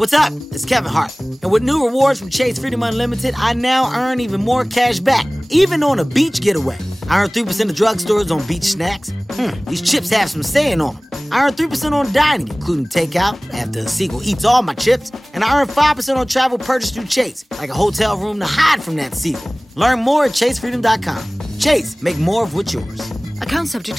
What's up? It's Kevin Hart. And with new rewards from Chase Freedom Unlimited, I now earn even more cash back, even on a beach getaway. I earn 3% of drugstores on beach snacks. Hmm, these chips have some saying on them. I earn 3% on dining, including takeout, after a eats all my chips. And I earn 5% on travel purchased through Chase, like a hotel room to hide from that seagull. Learn more at chasefreedom.com. Chase, make more of what's yours. Account subject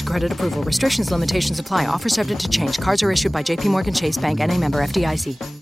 to credit approval. Restrictions, limitations apply. Offer subject to change. Cards are issued by JPMorgan Chase Bank and a member FDIC.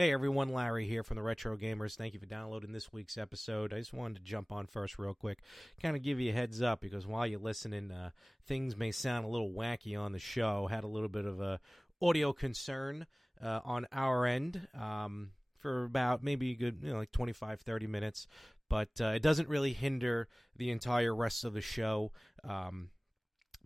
Hey everyone, Larry here from the Retro Gamers. Thank you for downloading this week's episode. I just wanted to jump on first, real quick, kind of give you a heads up because while you're listening, uh, things may sound a little wacky on the show. Had a little bit of a audio concern uh, on our end um, for about maybe a good, you know, like 25, 30 minutes, but uh, it doesn't really hinder the entire rest of the show. Um,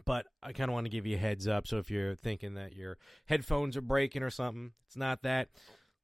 but I kind of want to give you a heads up. So if you're thinking that your headphones are breaking or something, it's not that.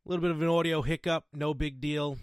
A little bit of an audio hiccup, no big deal.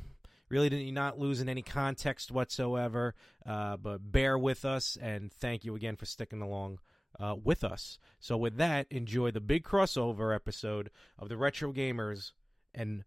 Really, didn't not losing any context whatsoever. Uh, but bear with us, and thank you again for sticking along uh, with us. So, with that, enjoy the big crossover episode of the Retro Gamers and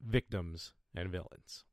Victims and Villains.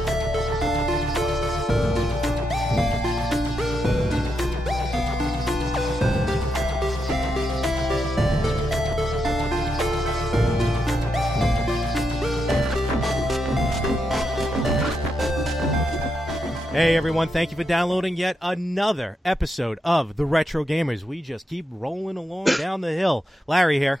Hey everyone, thank you for downloading yet another episode of The Retro Gamers. We just keep rolling along down the hill. Larry here.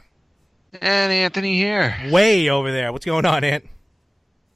And Anthony here. Way over there. What's going on, Ant?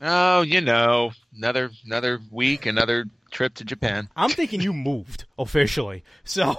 Oh, you know, another another week, another trip to Japan. I'm thinking you moved officially. So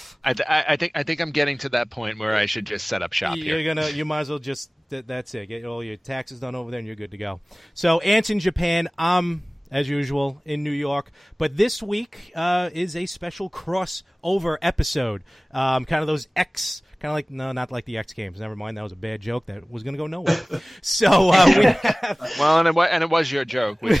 I, I, I think I think I'm getting to that point where I should just set up shop you're here. gonna you might as well just that, that's it. Get all your taxes done over there and you're good to go. So Ant's in Japan. I'm as usual in New York. But this week uh, is a special crossover episode. Um, kind of those X, kind of like no, not like the X Games. Never mind, that was a bad joke that was going to go nowhere. so uh, we have Well, and it, wa- and it was your joke, which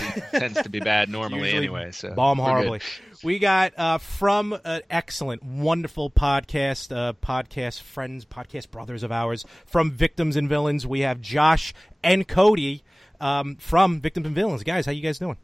tends to be bad normally Usually anyway. So bomb horribly. We got uh, from an excellent, wonderful podcast, uh, podcast friends, podcast brothers of ours from Victims and Villains. We have Josh and Cody um, from Victims and Villains. Guys, how you guys doing?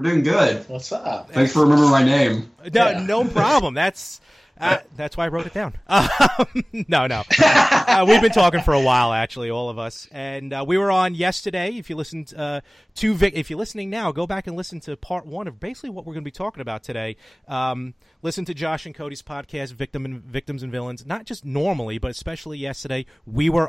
We're doing good. What's up? Thanks for remembering my name. No, Yeah. no problem. That's uh, that's why I wrote it down. Um, no, no. Uh, we've been talking for a while, actually, all of us, and uh, we were on yesterday. If you listened uh, to Vic, if you're listening now, go back and listen to part one of basically what we're going to be talking about today. Um, listen to Josh and Cody's podcast, Victim and Victims and Villains. Not just normally, but especially yesterday, we were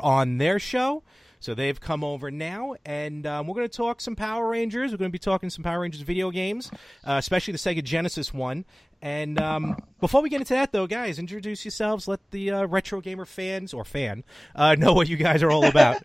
on their show. So they've come over now, and um, we're going to talk some Power Rangers. We're going to be talking some Power Rangers video games, uh, especially the Sega Genesis one. And um, before we get into that, though, guys, introduce yourselves. Let the uh, retro gamer fans or fan uh, know what you guys are all about.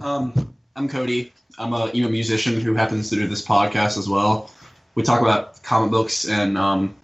Um, I'm Cody. I'm a emo musician who happens to do this podcast as well. We talk about comic books, and um,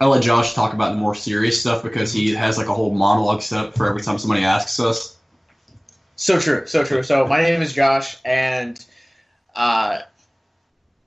I let Josh talk about the more serious stuff because he has like a whole monologue set up for every time somebody asks us. So true, so true. So my name is Josh, and uh,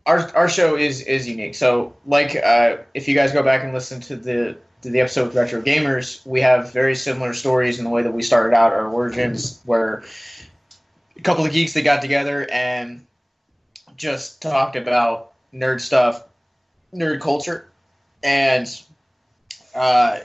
our our show is is unique. So like, uh, if you guys go back and listen to the to the episode of Retro Gamers, we have very similar stories in the way that we started out our origins, where a couple of geeks that got together and just talked about nerd stuff, nerd culture, and uh,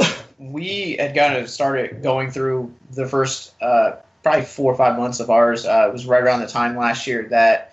we had kind of started going through the first uh, probably four or five months of ours. Uh, it was right around the time last year that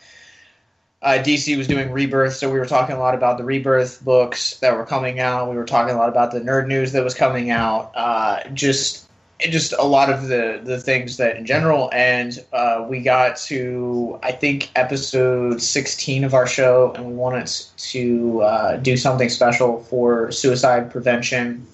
uh, DC was doing Rebirth, so we were talking a lot about the Rebirth books that were coming out. We were talking a lot about the nerd news that was coming out. Uh, just just a lot of the the things that in general and uh, we got to i think episode 16 of our show and we wanted to uh, do something special for suicide prevention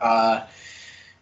uh,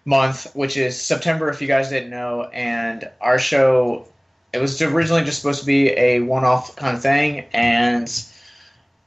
month which is september if you guys didn't know and our show it was originally just supposed to be a one-off kind of thing and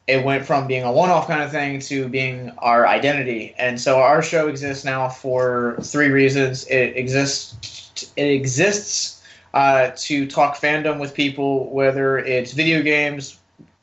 it went from being a one-off kind of thing to being our identity. And so our show exists now for three reasons. It exists it exists uh, to talk fandom with people, whether it's video games,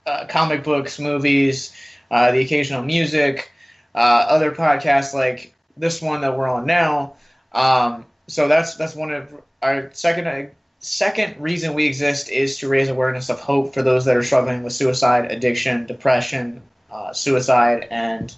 uh, comic books, movies, uh, the occasional music, uh, other podcasts like this one that we're on now. Um, so that's that's one of our second second reason we exist is to raise awareness of hope for those that are struggling with suicide, addiction, depression, uh, suicide, and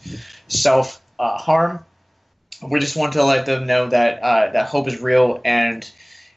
self uh, harm. We just want to let them know that uh, that hope is real, and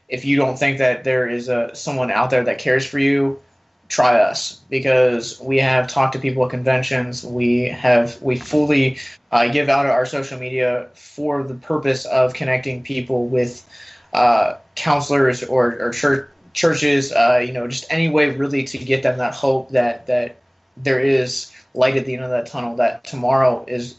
if you don't think that there is a someone out there that cares for you, try us because we have talked to people at conventions. We have we fully uh, give out our social media for the purpose of connecting people with uh, counselors or, or church, churches. Uh, you know, just any way really to get them that hope that that there is light at the end of that tunnel. That tomorrow is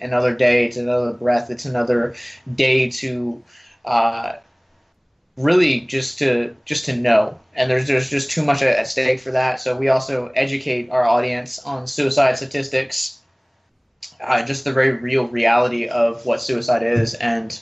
another day. It's another breath. It's another day to. Uh, really just to just to know and there's there's just too much at stake for that. So we also educate our audience on suicide statistics uh, just the very real reality of what suicide is. And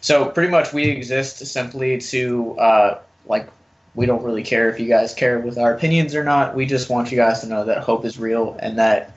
so pretty much we exist simply to uh, like we don't really care if you guys care with our opinions or not. We just want you guys to know that hope is real and that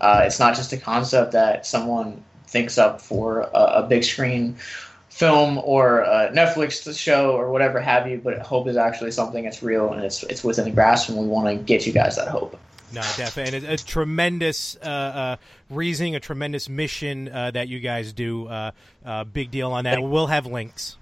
uh, it's not just a concept that someone thinks up for a, a big screen film or a Netflix show or whatever have you, but hope is actually something that's real and it's it's within the grasp, and we want to get you guys that hope. No, definitely, and a, a tremendous uh, uh, reasoning, a tremendous mission uh, that you guys do. Uh, uh, big deal on that. We'll have links.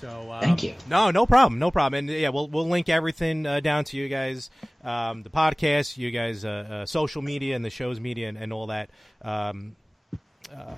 So um, thank you. No, no problem, no problem. And yeah, we'll we'll link everything uh, down to you guys, um, the podcast, you guys, social media, and the show's media, and, and all that. Um, uh,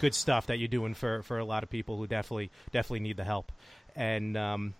good stuff that you're doing for, for a lot of people who definitely definitely need the help. And um,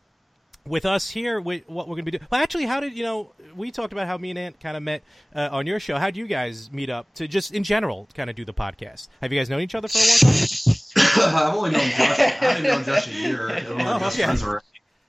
with us here, we, what we're going to be doing. Well, actually, how did you know? We talked about how me and Ant kind of met uh, on your show. How do you guys meet up to just in general kind of do the podcast? Have you guys known each other for a long time? I've only known Josh. I've only known Josh a year. Oh, okay. friends were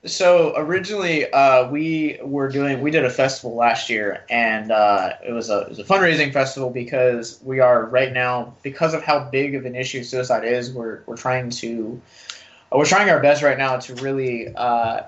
so originally, uh, we were doing we did a festival last year, and uh, it was a it was a fundraising festival because we are right now because of how big of an issue suicide is. We're we're trying to we're trying our best right now to really uh,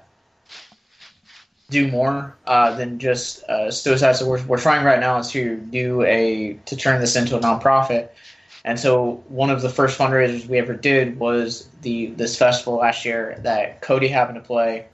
do more uh, than just uh, suicide. So we're we're trying right now to do a to turn this into a nonprofit. And so one of the first fundraisers we ever did was the this festival last year that Cody happened to play,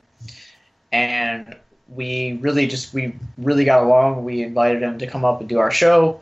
and we really just we really got along. We invited him to come up and do our show,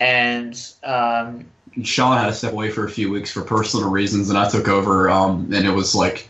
and um, Sean had to step away for a few weeks for personal reasons, and I took over. Um, and it was like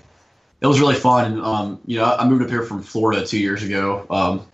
it was really fun. And um, you know, I moved up here from Florida two years ago. Um,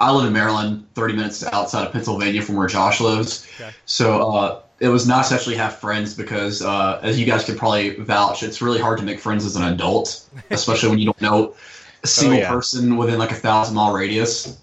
I live in Maryland, 30 minutes outside of Pennsylvania from where Josh lives. Okay. So uh, it was nice to actually have friends because, uh, as you guys can probably vouch, it's really hard to make friends as an adult, especially when you don't know a single oh, yeah. person within like a thousand mile radius.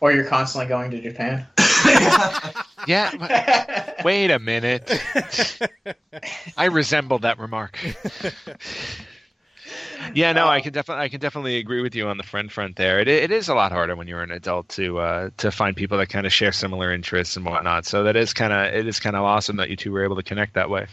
Or you're constantly going to Japan. yeah. Wait a minute. I resemble that remark. Yeah, no, I um, can definitely I can definitely agree with you on the friend front there. It it is a lot harder when you're an adult to uh, to find people that kind of share similar interests and whatnot. So that is kind of it is kind of awesome that you two were able to connect that way.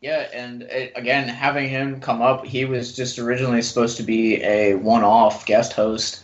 Yeah, and it, again, having him come up, he was just originally supposed to be a one-off guest host,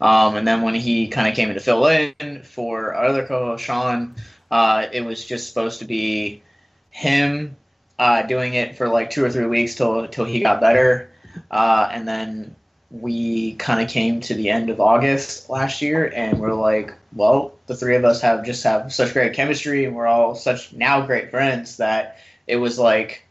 um, and then when he kind of came in to fill in for our other co-host Sean, uh, it was just supposed to be him uh, doing it for like two or three weeks till till he got better, uh, and then we kind of came to the end of August last year, and we're like, well, the three of us have just have such great chemistry, and we're all such now great friends that it was like,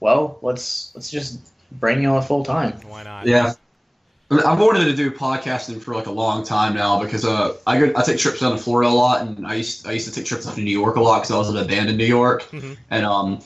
well, let's let's just bring you on full time. Why not? Yeah. I've wanted to do podcasting for like a long time now because uh, I go, I take trips down to Florida a lot, and I used I used to take trips up to New York a lot because I was in a band in New York, mm-hmm. and um,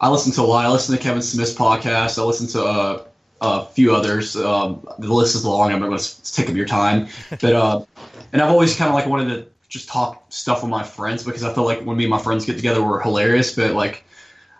I listen to a lot. I listen to Kevin Smith's podcast. I listen to uh, a few others. Um, the list is long. I'm not going to take up your time, but uh, and I've always kind of like wanted to just talk stuff with my friends because I feel like when me and my friends get together, we're hilarious. But like,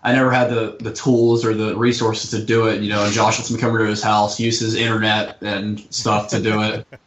I never had the the tools or the resources to do it. You know, and Josh lets me come over to his house, use his internet and stuff to do it.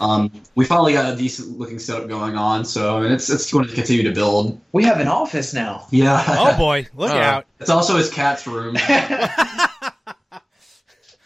Um, we finally got a decent looking setup going on, so and it's it's going to continue to build. We have an office now. Yeah. Oh boy, look uh, out! It's also his cat's room.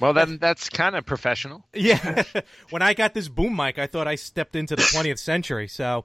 Well, then that's kind of professional. Yeah. when I got this boom mic, I thought I stepped into the 20th century. So,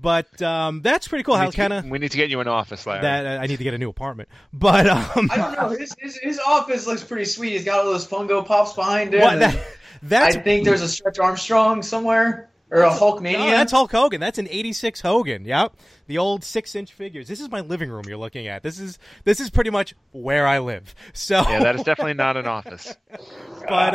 but um, that's pretty cool. We How need, to kind get, of we need to get you an office, Larry. that uh, I need to get a new apartment. But um, I don't know. His, his, his office looks pretty sweet. He's got all those Funko Pops behind him. what, that, that's I think there's a Stretch Armstrong somewhere or a Hulkamania. No, that's Hulk Hogan. That's an '86 Hogan. Yep, the old six-inch figures. This is my living room you're looking at. This is this is pretty much where I live. So, yeah, that is definitely not an office. but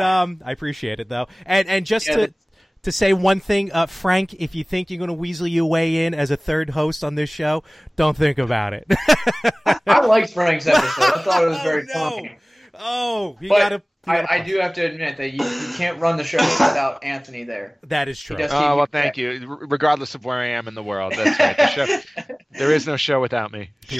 um, I appreciate it though. And and just Yeah, to that's- to say one thing, uh, Frank, if you think you're going to weasel your way in as a third host on this show, don't think about it. I liked Frank's episode. I thought it was very Oh, no. funny. oh, you But gotta. You gotta- I, I do have to admit that you, you can't run the show without Anthony there. that is true. Oh well, thank you. R- Regardless of where I am in the world, that's right. The show, there is no show without me. He,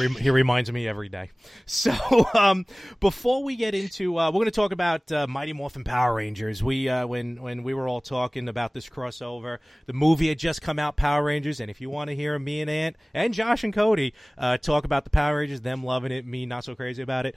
re- he reminds me every day. So, um, before we get into, uh, we're going to talk about uh, Mighty Morphin Power Rangers. We uh, when when we were all talking about this crossover, the movie had just come out, Power Rangers, and if you want to hear me and Ant and Josh and Cody uh, talk about the Power Rangers, them loving it, me not so crazy about it.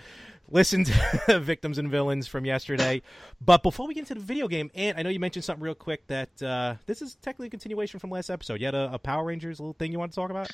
Listen to Victims and Villains from yesterday. But before we get into the video game, and I know you mentioned something real quick that uh, this is technically a continuation from last episode. You had a, a Power Rangers little thing you want to talk about?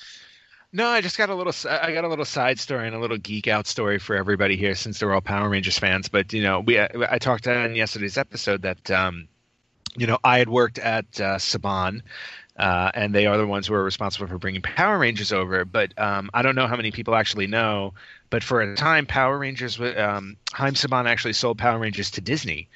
No, I just got a little. I got a little side story and a little geek out story for everybody here, since they're all Power Rangers fans. But you know, we I talked on yesterday's episode that um, you know I had worked at uh, Saban, uh, and they are the ones who are responsible for bringing Power Rangers over. But um, I don't know how many people actually know. But for a time, Power Rangers, wa- um, Haim Saban actually sold Power Rangers to Disney.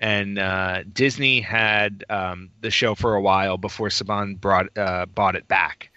And uh, Disney had um, the show for a while before Saban brought uh, bought it back.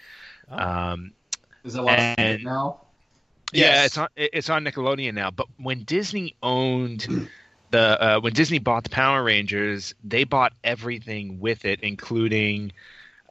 Oh. Um, Is that why it's And- now? yeah, Yes. it's on it's on Nickelodeon now. But when Disney owned the uh, when Disney bought the Power Rangers, they bought everything with it, including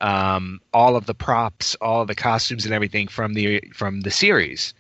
um, all of the props, all of the costumes, and everything from the from the series.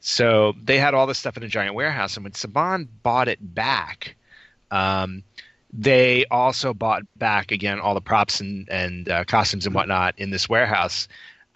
So they had all this stuff in a giant warehouse, and when Saban bought it back, um, they also bought back again all the props and and uh, costumes and whatnot in this warehouse.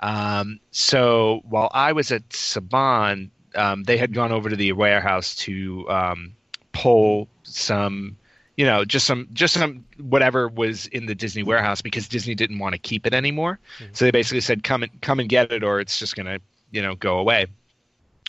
Um, so while I was at Saban, um, they had gone over to the warehouse to um, pull some, you know, just some, just some whatever was in the Disney warehouse because Disney didn't want to keep it anymore. So they basically said, "Come and come and get it, or it's just gonna, you know, go away."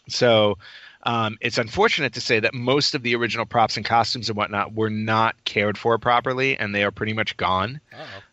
So um, it's unfortunate to say that most of the original props and costumes and whatnot were not cared for properly, and they are pretty much gone.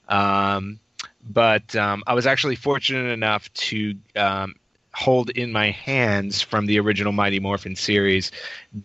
Um, but um, I was actually fortunate enough to um, hold in my hands from the original Mighty Morphin series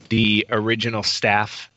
the original staff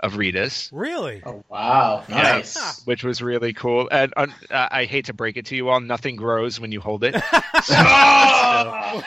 of Rita's, Really? Oh wow, nice. which was really cool. And uh, I hate to break it to you all, nothing grows when you hold it. Oh!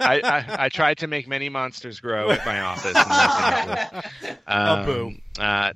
I, I, I tried to make many monsters grow at my office. And nothing happened. Oh, boo. Um, Uh,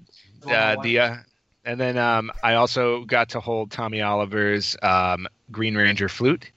uh, the uh, and then um, I also got to hold Tommy Oliver's um, Green Ranger flute,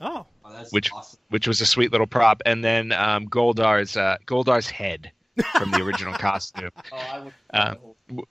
Oh, Oh, that's Which- awesome. which was a sweet little prop, and then um, Goldar's uh, Goldar's head from the original costume, Oh, I would- Uh,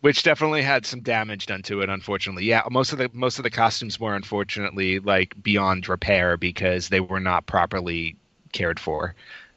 which definitely had some damage done to it. Unfortunately, yeah, most of the most of the costumes were unfortunately like beyond repair because they were not properly cared for.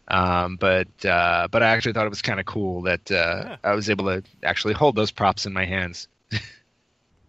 Um, but uh, but I actually thought it was kind of cool that uh, Yeah. I was able to actually hold those props in my hands.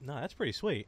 no, that's pretty sweet.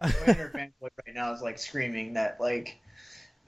Right now is like screaming that like,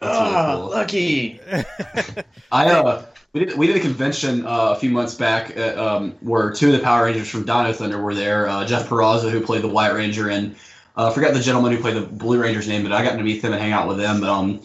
That's really oh, cool. lucky. I uh, we did we did a convention uh, a few months back at, um, where two of the Power Rangers from Dino Thunder were there. Uh, Jeff Parazzo, who played the White Ranger, and uh, I forgot the gentleman who played the Blue Ranger's name, but I got to meet them and hang out with them. Um,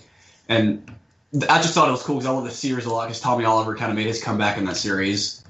and th- I just thought it was cool because I love the series a lot because Tommy Oliver kind of made his comeback in that series.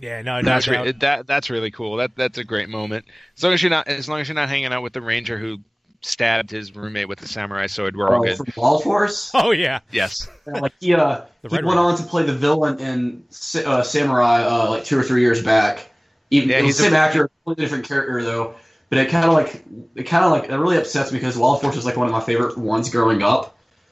yeah, no, no That's re- that that's really cool. That that's a great moment. As long as you're not as long as you're not hanging out with the ranger who stabbed his roommate with the samurai sword, we're all Uh, good. from Wild Force, Oh yeah, Yes. And, like he uh, he went Ranger. on to play the villain in uh, Samurai uh, like two or three years back. Even Yeah, he's the same a- actor, completely different character though. But it kind of like it kind of like it really upsets me because Wild Force was like one of my favorite ones growing up.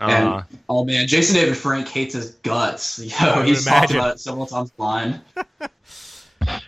Uh, And oh man, Jason David Frank hates his guts. Yo, I would he's talked about it several times blind.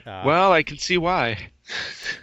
Uh, well, I can see why.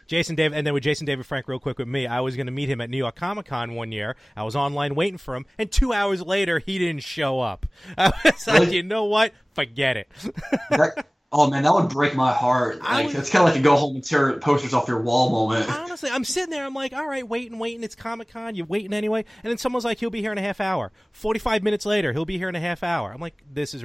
Jason David, and then with Jason David Frank, real quick with me, I was going to meet him at New York Comic Con one year. I was online waiting for him, and two hours later, he didn't show up. I was like, Really? you know what? Forget it. That Oh man, that would break my heart. Like would- it's kind of like a go home and tear posters off your wall moment. Honestly, I'm sitting there. I'm like, all right, waiting, waiting. It's Comic Con. You're waiting anyway. And then someone's like, he'll be here in a half hour. 45 minutes later, he'll be here in a half hour. I'm like, this is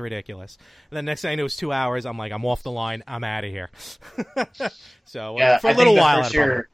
ridiculous. And then next thing I know, it's two hours. I'm like, I'm off the line. I'm out of here. so uh, Yeah, for a I little think the while, First year,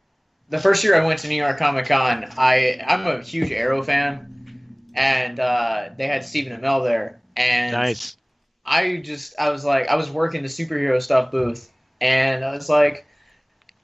the first year I went to New York Comic Con, I I'm a huge Arrow fan, and uh, they had Stephen Amell there, and Nice. I just I was like I was working the superhero stuff booth, and I was like,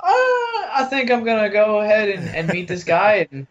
uh, I think I'm gonna go ahead and, and meet this guy, and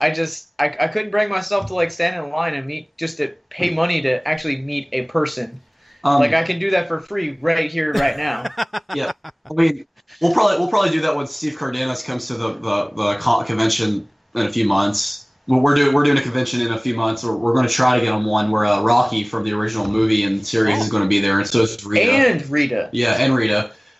I just I, I couldn't bring myself to like stand in line and meet just to pay money to actually meet a person. Um, Like I can do that for free right here, right now. yeah, I mean, we'll probably we'll probably do that when Steve Cardenas comes to the the, the convention in a few months. Well, we're doing we're doing a convention in a few months. We're, we're going to try to get on one where uh, Rocky from the original movie and series is going to be there, and so is Rita. and Rita. yeah, and Rita.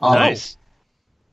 Um, nice.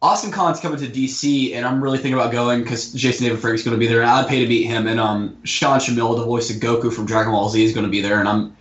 Awesome Con's coming to DC, and I'm really thinking about going because Jason David Frank's going to be there, and I'd pay to meet him. And um, Sean Schemmel, the voice of Goku from Dragon Ball Z, is going to be there, and I'm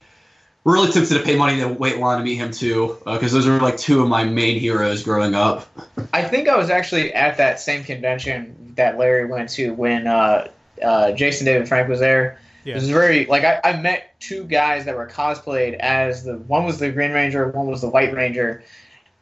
really tempted to pay money to wait in line to meet him too, because those are like two of my main heroes growing up. I think I was actually at that same convention that Larry went to when uh, uh, Jason David Frank was there. Yeah. It was very like I, I met two guys that were cosplayed as the one was the Green Ranger, one was the White Ranger,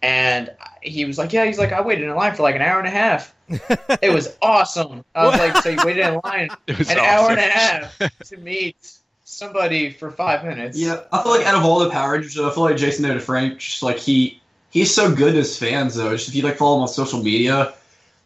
and he was like, yeah, he's like I waited in line for like an hour and a half. It was awesome. I was like, so you waited in line It was an awesome. hour and a half to meet somebody for five minutes. Yeah, I feel like out of all the Power Rangers, I feel like Jason David Frank, just like he he's so good to his fans though. Just if you like follow him on social media,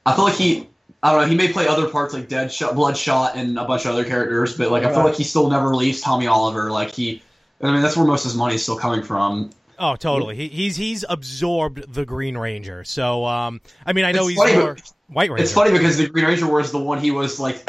I feel like he I don't know, he may play other parts like Deadshot, Bloodshot, and a bunch of other characters, but like I feel like he still never leaves Tommy Oliver. Like he, I mean, that's where most of his money is still coming from. Oh, totally. He, he's he's absorbed the Green Ranger. So, um, I mean, I know It's he's funny, more White Ranger. It's funny because the Green Ranger was the one he was like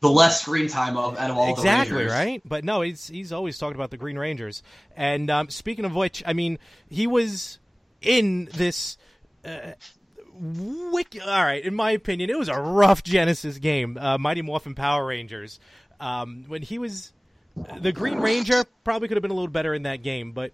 the less screen time of out of all exactly the right but no he's he's always talking about the green rangers and um, speaking of which i mean he was in this uh, wick all right in my opinion it was a rough genesis game uh, mighty morphin power rangers um, when he was the green ranger probably could have been a little better in that game but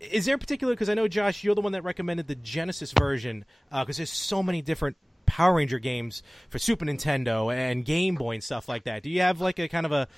is there a particular because i know josh you're the one that recommended the genesis version because there's so many different Power Ranger games for Super Nintendo and Game Boy and stuff like that. Do you have like a kind of a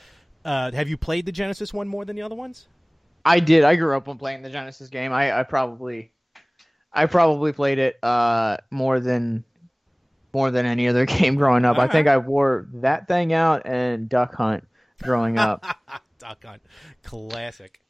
uh, have you played the Genesis one more than the other ones? I did. I grew up on playing the Genesis game. I, I probably, I probably played it uh, more than, more than any other game growing up. I think I wore that thing out and Duck Hunt growing up. Duck Hunt, classic.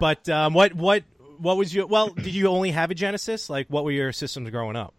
But um, what what what was your well? Did you only have a Genesis? Like, what were your systems growing up?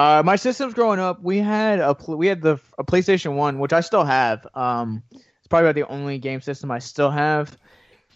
uh, my systems growing up, we had a we had the a PlayStation One, which I still have. Um, it's probably about the only game system I still have,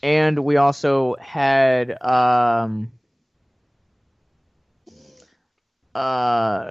and we also had um, uh.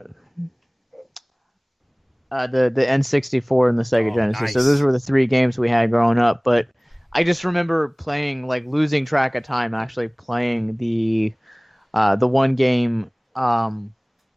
Uh, the the N64 and the Sega Oh, Genesis. So those were the three games we had growing up. But I just remember playing like losing track of time actually playing the uh, the one game um,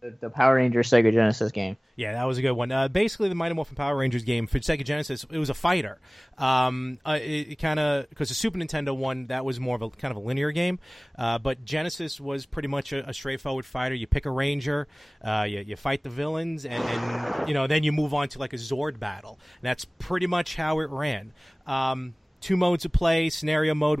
the, the Power Ranger Sega Genesis game. Yeah, that was a good one. Uh, basically, the Mighty Morphin Power Rangers game for Sega Genesis, it was a fighter. Um, uh, it, it kind of because the Super Nintendo one that was more of a kind of a linear game, uh, but Genesis was pretty much a, a straightforward fighter. You pick a ranger, uh, you, you fight the villains, and, and you know then you move on to like a Zord battle. And that's pretty much how it ran. Um, two modes of play scenario mode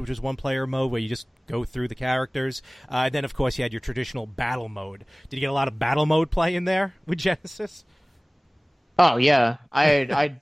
which was one player mode where you just go through the characters uh, and then of course you had your traditional battle mode did you get a lot of battle mode play in there with genesis Oh yeah, I I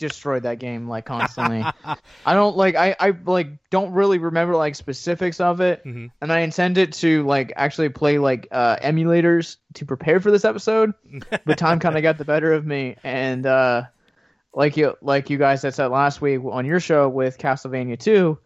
destroyed that game like constantly. I don't like I I like don't really remember like specifics of it, Mhm. and I intended to like actually play like uh, emulators to prepare for this episode, but time kind of got the better of me, and uh, like you like you guys that said last week on your show with Castlevania Two.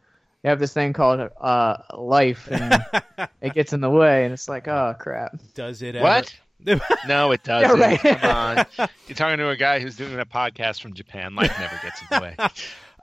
You have this thing called uh, life, and it gets in the way, and it's like, oh crap. does it What? ever- No, it doesn't. right. Come on. You're talking to a guy who's doing a podcast from Japan. Life never gets in the way.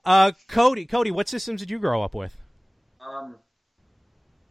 uh cody cody what systems did you grow up with Um,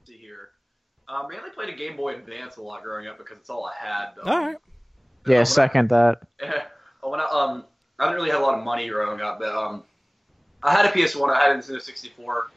let's see here. Uh, mainly played a Game Boy Advance a lot growing up because it's all I had. Um, all right Yeah, second that. when I, um, I didn't really have a lot of money growing up, but um, I had a PS1. I had a Nintendo 64.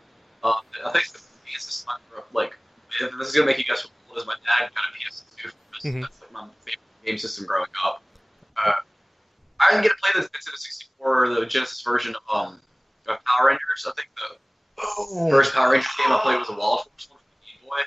Uh, I think the PS1 like this is gonna make you guys as my dad got a PS2. Mhm. That's like my favorite game system growing up. Uh, I didn't get to play the Nintendo 64 or the Genesis version of, um, of Power Rangers. I think the Oh. first Power Rangers game I played was a Wild Force one for Game Boy.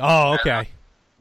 Oh, okay.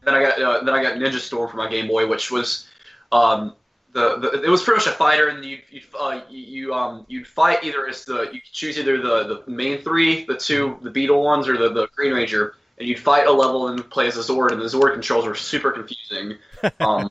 Then I got uh, then I got Ninja Storm for my Game Boy, which was um, the, the it was pretty much a fighter, and you you uh, you, um you'd fight either as the you could choose either the the main three, the two the Beetle ones, or the the Green Ranger, and you'd fight a level and play as a Zord, and the Zord controls were super confusing. Um,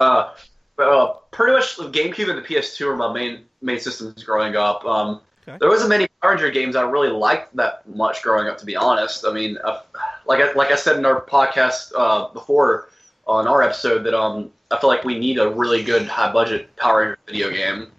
uh, but uh, pretty much the GameCube and the PS2 were my main main systems growing up. Um, Okay. There wasn't many Power Ranger games I really liked that much growing up, to be honest. I mean, uh, like I, like I said in our podcast uh, before on our episode, that um, I feel like we need a really good high budget Power Ranger video game.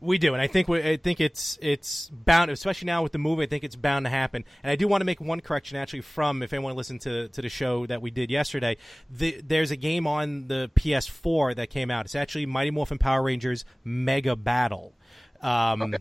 We do, and I think we, I think it's it's bound, especially now with the movie. I think it's bound to happen. And I do want to make one correction, actually, from if anyone listened to to the show that we did yesterday. The, there's a game on the PS4 that came out. It's actually Mighty Morphin Power Rangers Mega Battle. Um,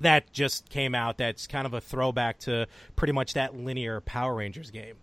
That just came out. That's kind of a throwback to pretty much that linear Power Rangers game.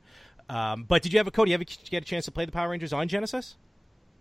Um, but did you have a Cody? Did you ever get a chance to play the Power Rangers on Genesis?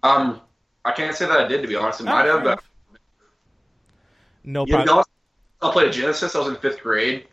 Um, I can't say that I did, to be honest. I might have, but enough. No you know, I played a Genesis. I was in fifth grade,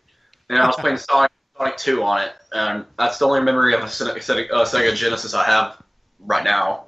and I was playing Sonic, Sonic 2 on it, and that's the only memory of a Sega, Sega, uh, Sega Genesis I have right now.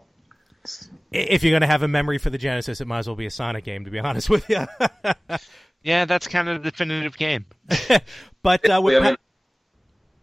If you're going to have a memory for the Genesis, it might as well be a Sonic game, to be honest with you. Yeah, that's kind of the definitive game. but uh, with I mean,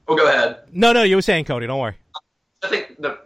oh, go ahead. no, no, you were saying Cody. Don't worry. I think the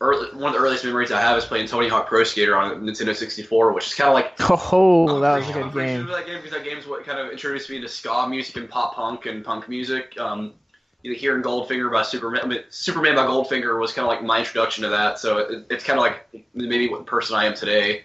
early, one of the earliest memories I have is playing Tony Hawk Pro Skater on Nintendo 64, which is kind of like Oh, that was a I'm good game. sure that game because that game's what kind of introduced me to ska music and pop punk and punk music. Um, you know, hearing Goldfinger by Superman, I mean, Superman by Goldfinger was kind of like my introduction to that. So it, it's kind of like maybe what the person I am today.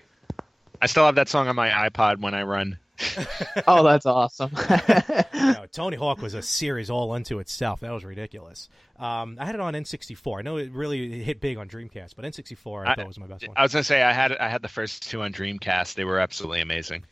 I still have that song on my iPod when I run. Oh, that's awesome. No, Tony Hawk was a series all unto itself. That was ridiculous. Um, I had it on N64. I know it really hit big on Dreamcast, but N64 I, I- thought was my best one. I was gonna say I had I had the first two on Dreamcast. They were absolutely amazing.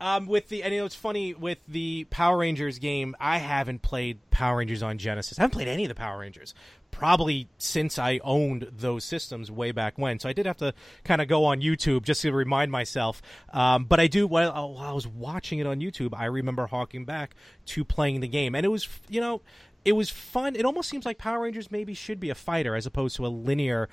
Um, with the and you know it's funny with the Power Rangers game. I haven't played Power Rangers on Genesis. I haven't played any of the Power Rangers probably since I owned those systems way back when. So I did have to kind of go on YouTube just to remind myself. Um, but I do while, while I was watching it on YouTube, I remember harking back to playing the game, and it was you know. It was fun. It almost seems like Power Rangers maybe should be a fighter as opposed to a linear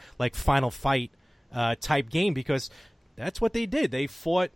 like Final Fight uh, type game because that's what they did. They fought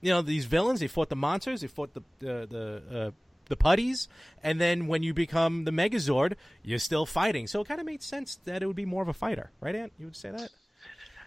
you know these villains. They fought the monsters. They fought the the the, uh, the putties, and then when you become the Megazord, you're still fighting. So it kind of made sense that it would be more of a fighter, right, Ant? You would say that?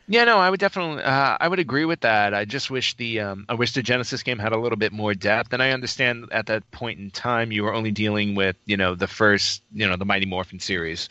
Yeah, no, I would definitely, uh, I would agree with that. I just wish the, um, I wish the Genesis game had a little bit more depth. And I understand at that point in time you were only dealing with, you know, the first, you know, the Mighty Morphin series.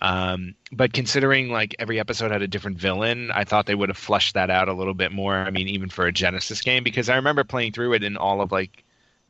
Um, but considering like every episode had a different villain, I thought they would have flushed that out a little bit more. I mean, even for a Genesis game, because I remember playing through it in all of like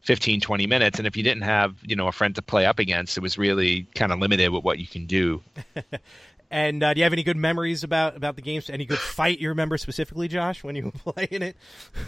15, 20 minutes. And if you didn't have, you know, a friend to play up against, it was really kind of limited with what you can do. And uh, do you have any good memories about about the games? Any good fight you remember specifically, Josh, when you were playing it?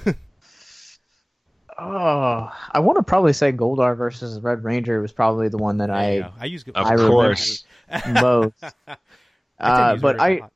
oh, I want to probably say Goldar versus Red Ranger was probably the one that There you I. I use. Of I remember. course. most. I Uh, but Red Ranger a I lot.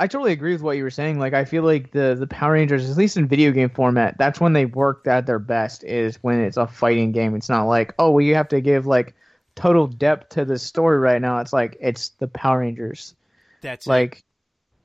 I totally agree with what you were saying. Like I feel like the the Power Rangers, at least in video game format, that's when they worked at their best. Is when it's a fighting game. It's not like oh, well, you have to give like total depth to the story right now. It's like it's the Power Rangers. that's it. Like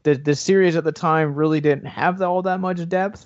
the the series at the time really didn't have all that much depth.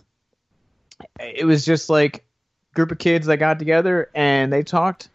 It was just like group of kids that got together and they talked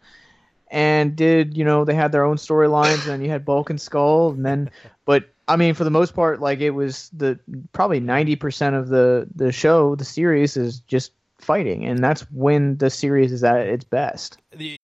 and did you know they had their own storylines and you had Bulk and Skull and then but I mean for the most part like it was the probably 90% of the the show the series is just fighting and that's when the series is at its best. The-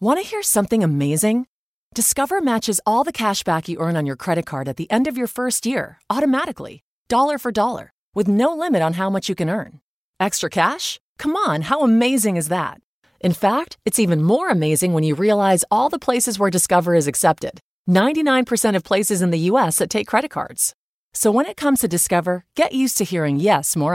Want to hear something amazing? Discover matches all the cash back you earn on your credit card at the end of your first year automatically, dollar for dollar, with no limit on how much you can earn. Extra cash? Come on, how amazing is that? In fact, it's even more amazing when you realize all the places where Discover is accepted 99% of places in the US that take credit cards. So when it comes to Discover, get used to hearing yes more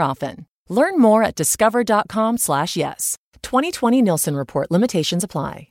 often. Learn more at discover.com/slash yes. 2020 Nielsen Report limitations apply.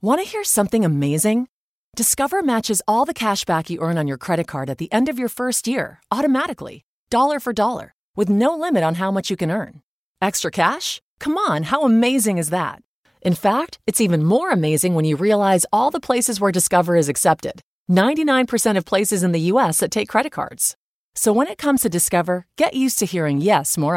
Want to hear something amazing? Discover matches all the cash back you earn on your credit card at the end of your first year automatically, dollar for dollar, with no limit on how much you can earn. Extra cash? Come on, how amazing is that? In fact, it's even more amazing when you realize all the places where Discover is accepted 99% of places in the US that take credit cards. So when it comes to Discover, get used to hearing yes more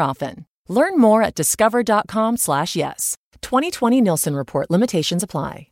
often. Learn more at discover.com/slash yes. 2020 Nielsen Report limitations apply.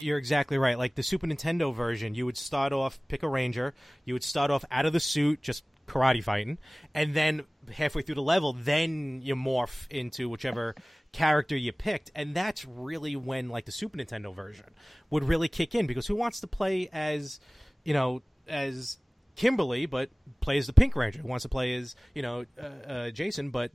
You're exactly right. Like the Super Nintendo version, you would start off pick a ranger, you would start off out of the suit, just karate fighting, and then halfway through the level, then you morph into whichever character you picked, and that's really when like the Super Nintendo version would really kick in because who wants to play as, you know, as Kimberly, but plays the Pink Ranger. Who wants to play as you know uh, uh, Jason, but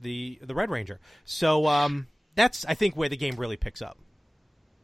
the the Red Ranger. So um, that's I think where the game really picks up.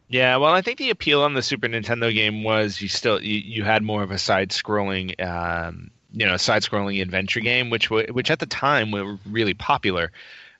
Yeah, well, I think the appeal on the Super Nintendo game was you still you, you had more of a side-scrolling, um, you know, side-scrolling adventure game, which which at the time were really popular.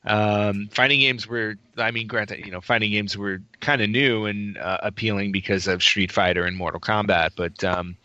Um, fighting games were, I mean, granted, you know, fighting games were kind of new and uh, appealing because of Street Fighter and Mortal Kombat, but um,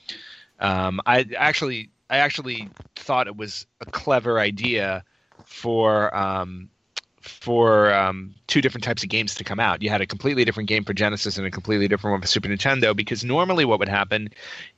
um, I actually I actually thought it was a clever idea for um, for um, two different types of games to come out. You had a completely different game for Genesis and a completely different one for Super Nintendo. Because normally, what would happen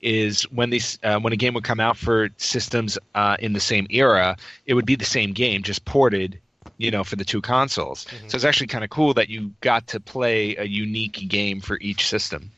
is when these uh, when a game would come out for systems uh, in the same era, it would be the same game just ported. You know, for the two consoles. Mm-hmm. So it's actually kind of cool that you got to play a unique game for each system.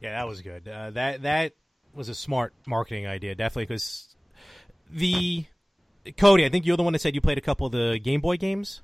Yeah, that was good. Uh, that that was a smart marketing idea, definitely, because the Cody, I think you're the one that said you played a couple of the Game Boy games.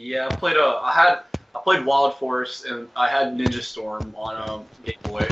Yeah, I played a. I had I played Wild Force and I had Ninja Storm on um, Game Boy.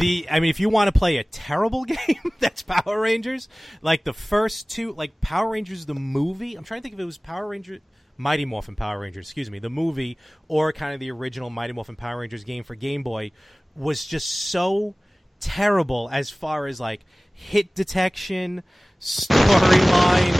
The I mean, if you want to play a terrible game, that's Power Rangers. Like the first two, like Power Rangers the movie. I'm trying to think if it was Power Rangers. Mighty Morphin Power Rangers, excuse me, the movie, or kind of the original Mighty Morphin Power Rangers game for Game Boy was just so terrible as far as like hit detection, storyline.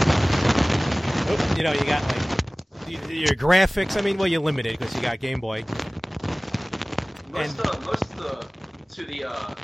You know, you got like your graphics. I mean, well, you're limited because you got Game Boy. Most and, of the, most of the to the uh,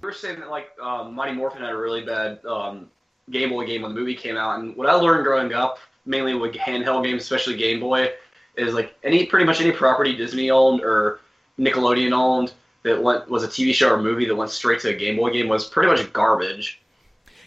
we were saying that like um, Mighty Morphin had a really bad um, Game Boy game when the movie came out, and what I learned growing up, mainly with handheld games, especially Game Boy, is like any pretty much any property Disney owned or Nickelodeon owned that went was a TV show or movie that went straight to a Game Boy game was pretty much garbage.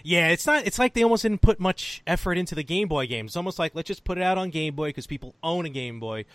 Yeah, it's not. It's like they almost didn't put much effort into the Game Boy games. It's almost like let's just put it out on Game Boy because people own a Game Boy,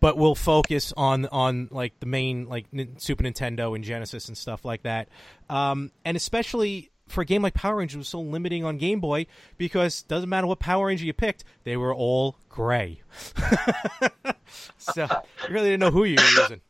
but we'll focus on on like the main like Super Nintendo and Genesis and stuff like that. Um, and especially for a game like Power Rangers was so limiting on Game Boy because doesn't matter what Power Ranger you picked, they were all gray. so you really didn't know who you were using.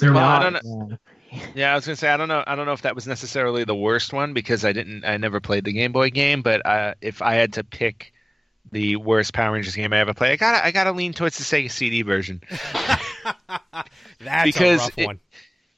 They're well, not, I don't know. Yeah, I was gonna say I don't know. I don't know if that was necessarily the worst one because I didn't. I never played the Game Boy game, but uh, if I had to pick the worst Power Rangers game I ever played, I got I got to lean towards the Sega CD version. That's because a rough it, one.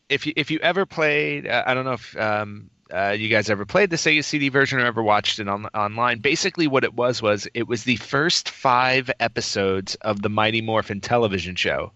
If you if you ever played, uh, I don't know if um, uh, you guys ever played the Sega CD version or ever watched it on online. Basically, what it was was it was the first five episodes of the Mighty Morphin television show.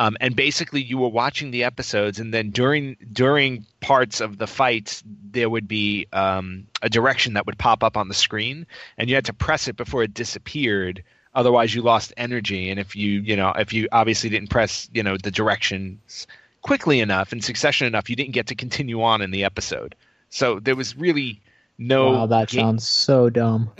Um, and basically, you were watching the episodes, and then during during parts of the fights, there would be um, a direction that would pop up on the screen, and you had to press it before it disappeared. Otherwise, you lost energy, and if you you know if you obviously didn't press you know the directions quickly enough in succession enough, you didn't get to continue on in the episode. So there was really no. Wow, that game. sounds so dumb.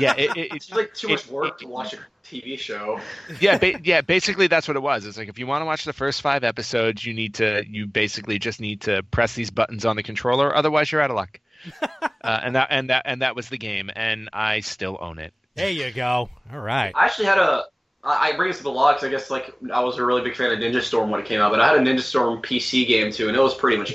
yeah, it, it, it's like too much work to watch a TV show. yeah, ba- yeah. Basically, that's what it was. It's like if you want to watch the first five episodes, you need to. You basically just need to press these buttons on the controller. Otherwise, you're out of luck. uh, and that and that and that was the game. And I still own it. There you go. All right. I actually had a. I bring this to the lot because I guess like I was a really big fan of Ninja Storm when it came out, but I had a Ninja Storm PC game too, and it was pretty much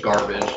garbage.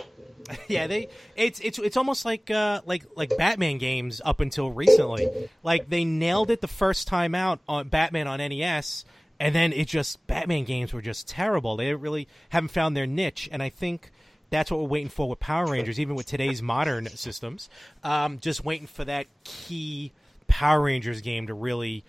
yeah, they it's it's it's almost like uh like like Batman games up until recently. Like they nailed it the first time out on Batman on NES and then it just Batman games were just terrible. They really haven't found their niche and I think that's what we're waiting for with Power Rangers even with today's modern systems. Um just waiting for that key Power Rangers game to really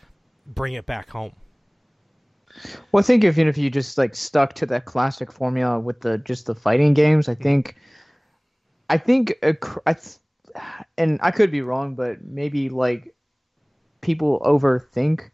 bring it back home. Well, I think if you know, if you just like stuck to that classic formula with the just the fighting games, I think I think a, cr- I th- and I could be wrong, but maybe like people overthink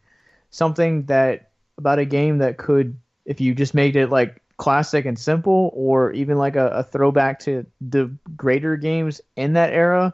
something that about a game that could if you just made it like classic and simple or even like a, a throwback to the greater games in that era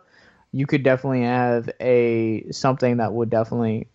you could definitely have a something that would definitely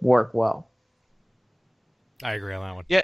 work well I agree on that one. Yeah,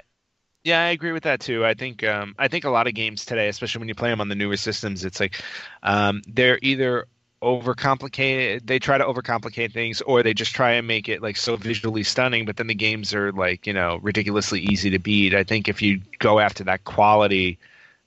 I agree with that too. I think um, I think a lot of games today, especially when you play them on the newer systems, it's like um, they're either overcomplicated. They try to overcomplicate things, or they just try and make it like so visually stunning. But then the games are like you know ridiculously easy to beat. I think if you go after that quality,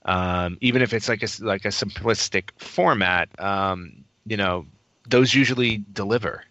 um, even if it's like a s- like a simplistic format, um, you know those usually deliver.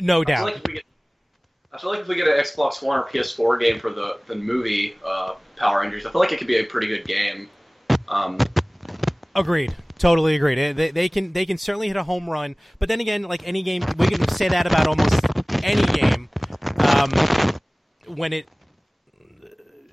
No I feel doubt. like if we get, I feel like if we get an Xbox One or PS4 game for the the movie uh, Power Rangers, I feel like it could be a pretty good game. Um, Agreed. Totally agreed. They, they can they can certainly hit a home run, but then again, like any game, we can say that about almost any game. Um, when it,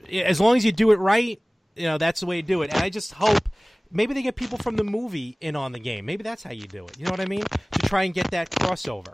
as long as you do it right, you know that's the way to do it. And I just hope maybe they get people from the movie in on the game. Maybe that's how you do it. You know what I mean? To try and get that crossover.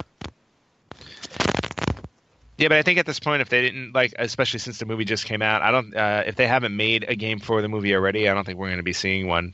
Yeah, but I think at this point, if they didn't like, especially since the movie just came out, I don't. Uh, if they haven't made a game for the movie already, I don't think we're going to be seeing one.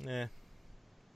Yeah.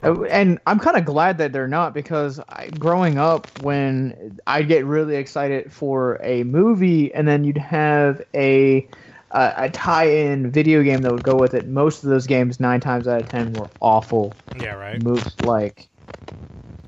Uh, and I'm kind of glad that they're not because I, growing up, when I'd get really excited for a movie, and then you'd have a a, a tie-in video game that would go with it. Most of those games, nine times out of ten, were awful Yeah. Right. moves. Like,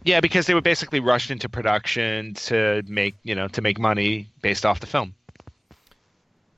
Yeah, because they were basically rushed into production to make you know to make money based off the film.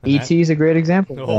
E.T. is a great example. of.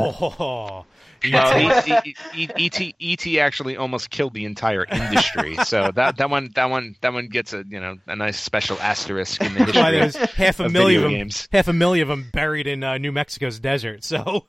Oh. Well, E- E- E- ET ET actually almost killed the entire industry, so that that one that one that one gets a you know a nice special asterisk in the That's why history. there's half a of million of video them, games. half a million of them buried in uh, New Mexico's desert. So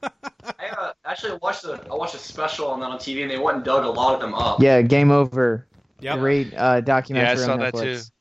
I uh, actually watched the I watched a special on that on TV, and they went and dug a lot of them up. Yeah, Game Over. Yep. Great uh, documentary Yeah, I saw on that Netflix. too. It's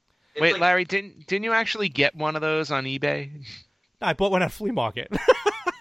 Wait, like- Larry, didn't didn't you actually get one of those on eBay? I bought one at a flea market.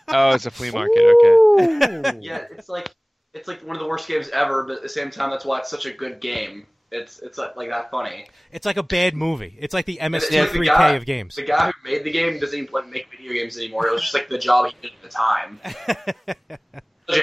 Oh, it's a flea market. Okay. Yeah, it's like it's like one of the worst games ever, but at the same time, that's why it's such a good game. It's it's like, like that funny. It's like a bad movie. It's like the it's MS2 like the 3K guy- of games. The guy who made the game doesn't even like make video games anymore. It was just like the job he did at the time.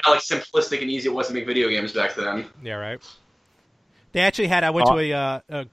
How like simplistic and easy it was to make video games back then. yeah, right. They actually had. I went to a, uh, a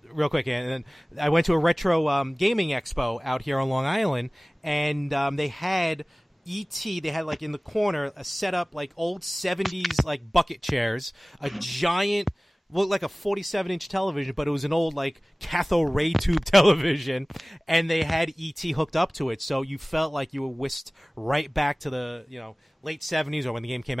real quick, and then I went to a retro um, gaming expo out here on Long Island, and um, they had ET. They had like in the corner a set up like old '70s like bucket chairs, a giant. Looked like a 47 inch television, but it was an old like cathode ray tube television, and they had ET hooked up to it, so you felt like you were whisked right back to the you know late 70s or when the game came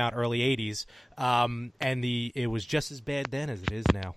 out, early 80s. Um, and the it was just as bad then as it is now.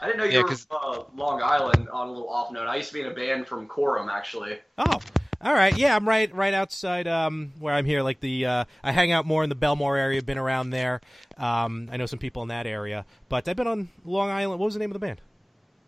I didn't know you Yeah, were 'cause- from uh, Long Island. On a little off note, I used to be in a band from Coram actually. Oh, all right. Yeah, I'm right right outside um, where I'm here. Like the uh, I hang out more in the Bellmore area. Been around there. Um, I know some people in that area, but I've been on Long Island. What was the name of the band?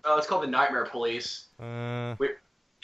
Uh, it's called the Nightmare Police. Uh,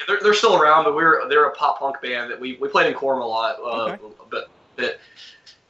they're, they're still around, but we're they're a pop punk band that we, we played in Coram a lot. Uh, Okay. But but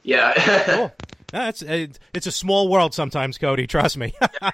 yeah. cool. No, it's it's a small world sometimes, Cody. Trust me.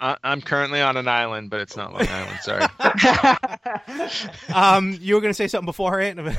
I, I'm currently on an island, but it's not Long Island. Sorry. um, you were going to say something beforehand.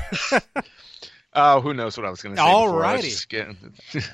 Oh, who knows what I was going to say? before. I was Alrighty. getting-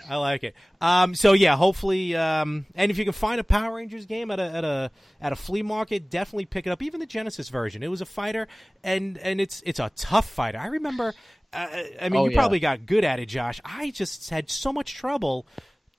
I like it. Um, so yeah, hopefully, um, and if you can find a Power Rangers game at a at a at a flea market, definitely pick it up. Even the Genesis version, it was a fighter, and and it's it's a tough fighter. I remember. Uh, I mean, Oh, you yeah. probably got good at it, Josh. I just had so much trouble.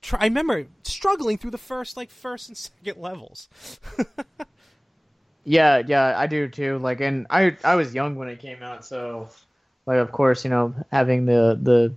Try, I remember struggling through the first like first and second levels. Yeah, yeah, I do too. Like, and I I was young when it came out, so like, of course, you know, having the the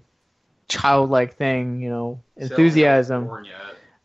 childlike thing, you know, enthusiasm. Born.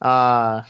Uh,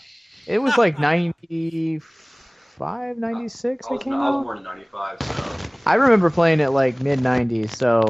it was like 95, 96 I it was, came I was out. born in '95, so I remember playing it like mid 90s. So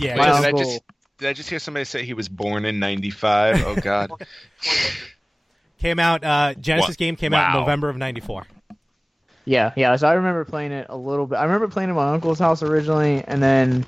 Yeah, My did I just did I just hear somebody say he was born in '95? Oh God. came out. Uh, Genesis What? game came out in November of '94. yeah, yeah. So I remember playing it a little bit. I remember playing it at my uncle's house originally, and then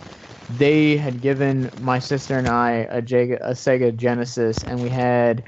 they had given my sister and I a, Jega, a Sega Genesis, and we had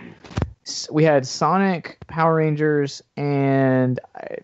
we had Sonic, Power Rangers, and uh,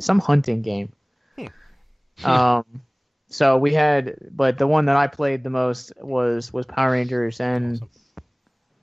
some hunting game. um, so we had, but the one that I played the most was was Power Rangers, and Awesome.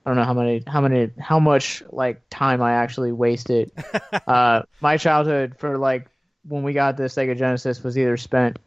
I don't know how many, how many, how much like time I actually wasted. uh, my childhood for like when we got the Sega Genesis was either spent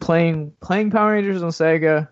playing playing Power Rangers on Sega,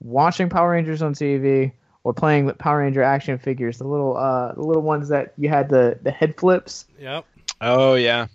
watching Power Rangers on TV, or playing with Power Ranger action figures, the little uh the little ones that you had the the head flips. Yep. Oh yeah.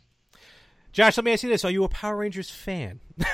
Josh, let me ask you this: Are you a Power Rangers fan?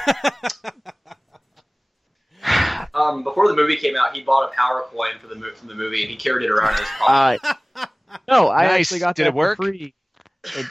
Um, before the movie came out, he bought a power coin for the mo- from the movie, and he carried it around in his pocket. Uh, no, I Nice. actually got Did that it work? for free. It,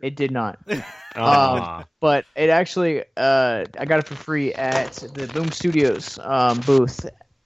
it did not. Aw. but it actually uh, I got it for free at the Boom Studios um, booth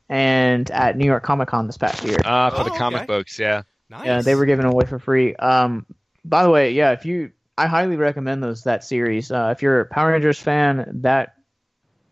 and at New York Comic Con this past year. Ah, for Oh, the comic okay. books, yeah. Nice. Yeah, they were given away for free. Um, by the way, yeah, if you, I highly recommend those that series. Uh, if you're a Power Rangers fan, that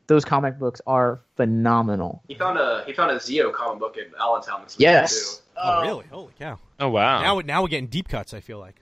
those comic books are phenomenal. He found a he found a Zeo comic book in Allentown. This Yes. Oh, really? Holy cow! Oh wow. Now, now we're getting deep cuts. I feel like.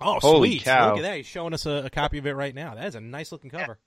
Oh, Holy sweet! cow. Look at that. He's showing us a, a copy of it right now. That is a nice looking cover.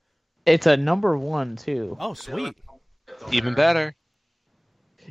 It's a number one too. Oh, sweet. Even better.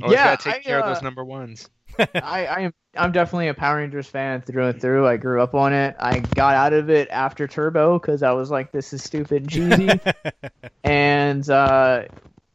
Always Yeah, gotta take I, care of uh, those number ones. I, I am I'm definitely a Power Rangers fan through and through. I grew up on it. I got out of it after Turbo because I was like, this is stupid and cheesy. and uh,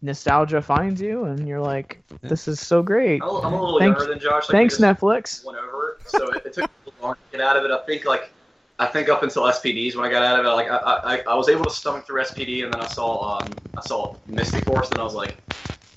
nostalgia finds you, and you're like, this is so great. I'm a little Thanks- younger than Josh. Like, Thanks, Netflix. Went over, so it, it took a little longer to get out of it. I think like I think up until SPDs when I got out of it, like I, I, I was able to stomach through SPD, and then I saw um I saw Mystic Force, and I was like,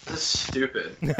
this is stupid.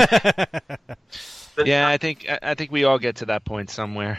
But Yeah, I think I, I think we all get to that point somewhere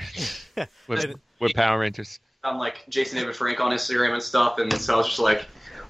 with with Power Rangers. I'm like Jason David Frank on Instagram and stuff, and so I was just like,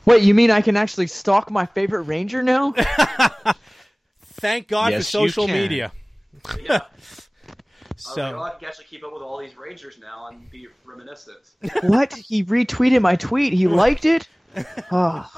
Wait, you mean I can actually stalk my favorite Ranger now? Thank God Yes, for social media. yeah. I like, oh, So I can actually keep up with all these Rangers now and be reminiscent. what? He retweeted my tweet. He liked it. Oh,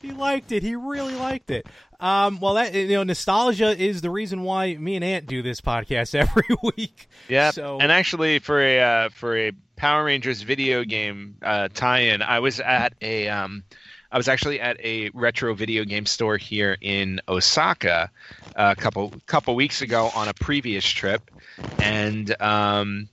he liked it. He really liked it. Um, well, that you know, nostalgia is the reason why me and Ant do this podcast every week. Yeah, So- and actually for a uh, for a Power Rangers video game uh, tie-in, I was at a um, I was actually at a retro video game store here in Osaka a couple couple weeks ago on a previous trip, and um,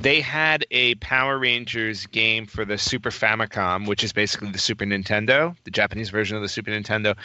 they had a Power Rangers game for the Super Famicom, which is basically the Super Nintendo, the Japanese version of the Super Nintendo.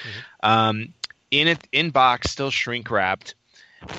Um, in it in box, still shrink wrapped.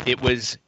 It was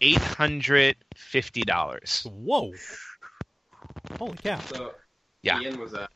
eight hundred fifty dollars. Whoa! Holy cow! So Yeah. Ian was a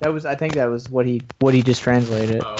that was. I think that was what he what he just translated. oh.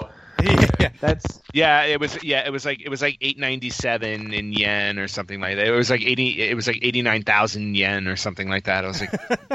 yeah. That's Yeah, it was. Yeah, it was like it was like eight ninety seven in yen or something like that. It was like eighty. It was like eighty nine thousand yen or something like that. I was like,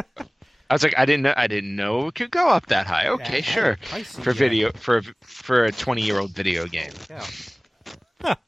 I was like, I didn't know. I didn't know it could go up that high. Okay, Yeah, sure. For video for for a twenty year old video game. Yeah.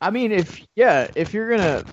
I mean, if yeah, if you're gonna,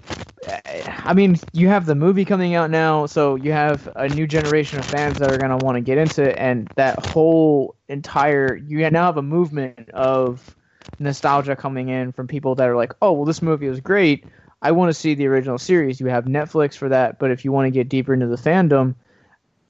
eh, I mean, you have the movie coming out now, so you have a new generation of fans that are gonna want to get into it, and that whole entire you now have a movement of nostalgia coming in from people that are like, oh, well, this movie was great. I want to see the original series. You have Netflix for that, but if you want to get deeper into the fandom,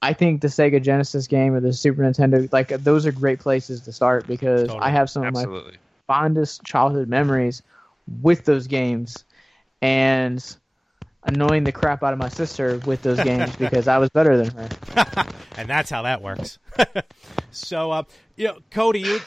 I think the Sega Genesis game or the Super Nintendo, like those are great places to start because Totally. I have some of my fondest childhood memories with those games and annoying the crap out of my sister with those games because I was better than her. and that's how that works. so, uh, you know, Cody, you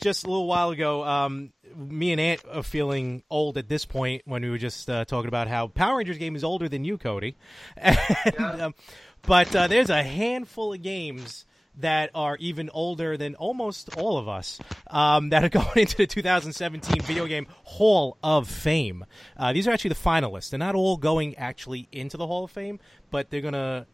just a little while ago, um, me and Ant are feeling old at this point when we were just uh, talking about how Power Rangers game is older than you, Cody. And, um, but uh, there's a handful of games that are even older than almost all of us um, that are going into the 2017 Video Game Hall of Fame. Uh, these are actually the finalists. They're not all going actually into the Hall of Fame, but they're gonna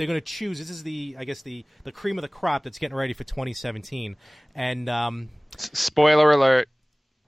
they're going to choose. This is the, I guess the the cream of the crop that's getting ready for 2017, and um, Spoiler alert.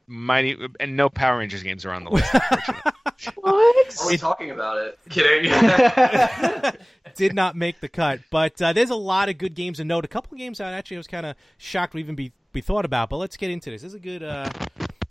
Mighty and no Power Rangers games are on the list. unfortunately. What? Are we talking about it? Kidding. did not make the cut. But uh, there's a lot of good games to note. A couple of games that actually I was kind of shocked to even be be thought about. But let's get into this. This is a good uh,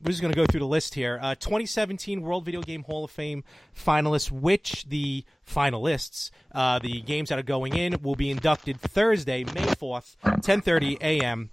we're just going to go through the list here. Uh, 2017 World Video Game Hall of Fame finalists, which the finalists, uh, the games that are going in, will be inducted Thursday, May 4th, 10:30 a.m.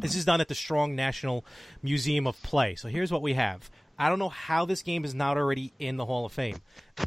This is done at the Strong National Museum of Play. So here's what we have. I don't know how this game is not already in the Hall of Fame.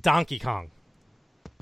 Donkey Kong.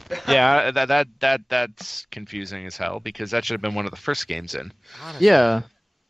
yeah, that that that that's confusing as hell because that should have been one of the first games in. Yeah.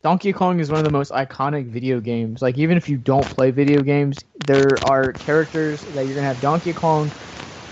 Donkey Kong is one of the most iconic video games. Like even if you don't play video games, there are characters that you're gonna have Donkey Kong,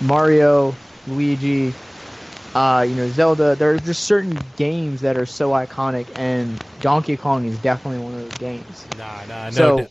Mario, Luigi, uh, you know, Zelda. There are just certain games that are so iconic, and Donkey Kong is definitely one of those games. Nah, nah, no. So- d-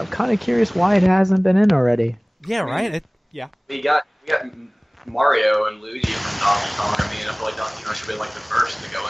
I'm kind of curious why it hasn't been in already. yeah, right. It, yeah. We got we got Mario and Luigi from Donkey Kong. I mean, I feel like Donkey Kong should be like the first to go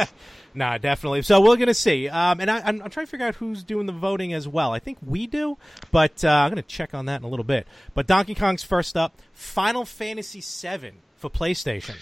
in. Nah, definitely. So we're gonna see, um, and I, I'm, I'm trying to figure out who's doing the voting as well. I think we do, but uh, I'm gonna check on that in a little bit. But Donkey Kong's first up. Final Fantasy VII for PlayStation.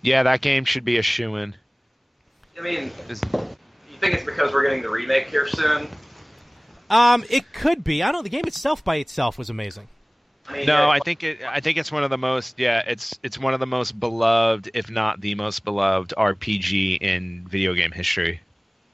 Yeah, that game should be a shoe in. I mean, you think it's because we're getting the remake here soon? Um, it could be. I don't. The game itself by itself was amazing. I mean, No, I think it. I think it's one of the most. Yeah, it's it's one of the most beloved, if not the most beloved RPG in video game history.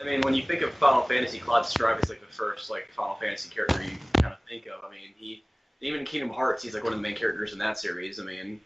I mean, when you think of Final Fantasy, Cloud Strife is like the first like Final Fantasy character you kind of think of. I mean, he even in Kingdom Hearts, he's like one of the main characters in that series. I mean,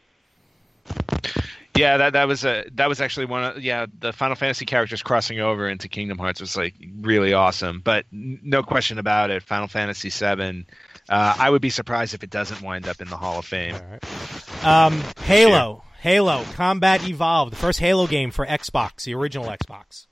Yeah, that that was a that was actually one of yeah the Final Fantasy characters crossing over into Kingdom Hearts was like really awesome. But n- no question about it, Final Fantasy VII. Uh, I would be surprised if it doesn't wind up in the Hall of Fame. All right. Um, Halo. Halo Combat Evolved, the first Halo game for Xbox, the original Xbox.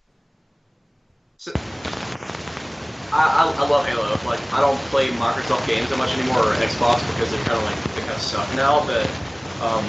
so, I, I I love Halo. Like, I don't play Microsoft games that much anymore or Xbox because they're kind of like they kind of suck now. But um,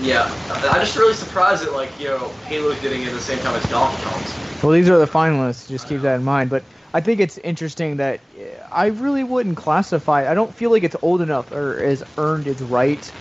yeah, I, I'm just really surprised that like you know Halo's getting in the same time as Donkey Kong's. Well, these are the finalists. Just keep that in mind. But I think it's interesting that uh, I really wouldn't classify. I don't feel like it's old enough or has earned its right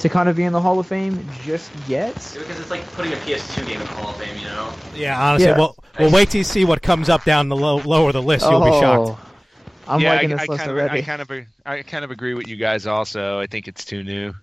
to kind of be in the Hall of Fame just yet. Because it's like putting a PS2 game in the Hall of Fame, you know? Yeah, honestly, Yeah. we'll, we'll wait till you see what comes up down the low, lower the list. You'll be shocked. Oh, I'm yeah, liking I, this I list kind of, already. I kind of, I kind of agree with you guys. Also, I think it's too new.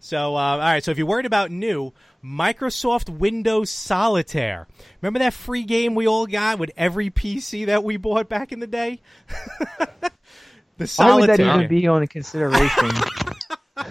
So, uh, all right. So, if you're worried about new, Microsoft Windows Solitaire. Remember that free game we all got with every PC that we bought back in the day? the Why would Solitaire. that even be on consideration?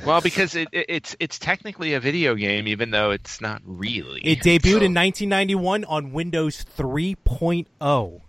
Well, because it, it, it's it's technically a video game, even though it's not really. It debuted in 1991 on Windows oh. 3.0.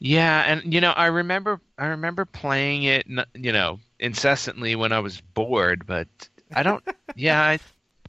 Yeah, and you know, I remember I remember playing it, you know, incessantly when I was bored, but I don't. yeah, I,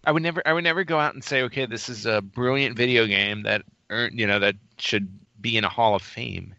I would never I would never go out and say, okay, this is a brilliant video game that earned, you know, that should be in a Hall of Fame.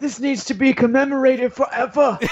this needs to be commemorated forever.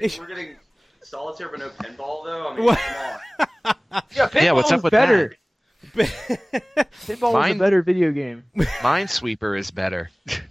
We're getting solitaire but no pinball, though? I mean, What? come on. yeah, Yeah, what's up with better. Pinball was Mine- a better video game. Minesweeper is better.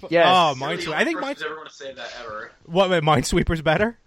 Yes. Oh, Minesweeper. I think person Mines- who's to say that ever. what wait, Minesweeper's better.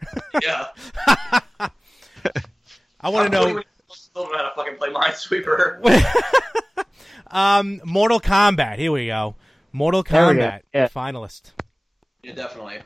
Yeah. I want to know. Still know how to fucking play Minesweeper. Um, Mortal Kombat. Here we go. Mortal There. Kombat Yeah. finalist. Yeah, definitely.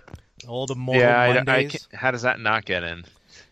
All the Mortal yeah, I, I Mondays. can't- how does that not get in?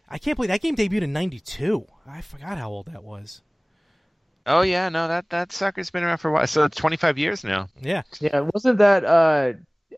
I can't believe that game debuted in '92. I forgot how old that was. Oh yeah, no, that that sucker's been around for a while. So it's 25 years now. Yeah, Yeah, wasn't that? Uh,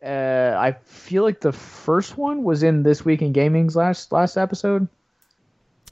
uh, I feel like the first one was in this week in gaming's last last episode.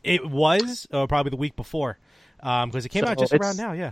It was uh, probably the week before, because it came So out just around now. Yeah.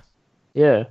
Yeah,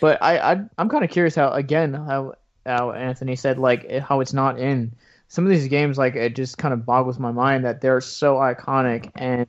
but I, I I'm kind of curious how again how how Anthony said like how it's not in some of these games. Like it just kind of boggles my mind that they're so iconic and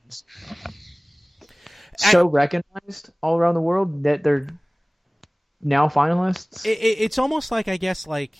so recognized all around the world that they're now finalists. It, it, it's almost like I guess like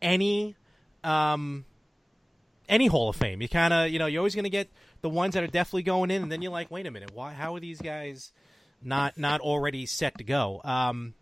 any um any Hall of Fame. You kind of you know you're always going to get the ones that are definitely going in, and then you're like, wait a minute, why? How are these guys not not already set to go? Um,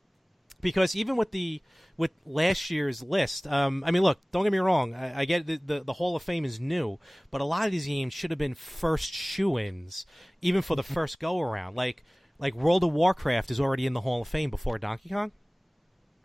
because even with the with last year's list, um, I mean, look, don't get me wrong. I, I get the, the the Hall of Fame is new, but a lot of these games should have been first shoe-ins, even for the first go around. Like like World of Warcraft is already in the Hall of Fame before Donkey Kong.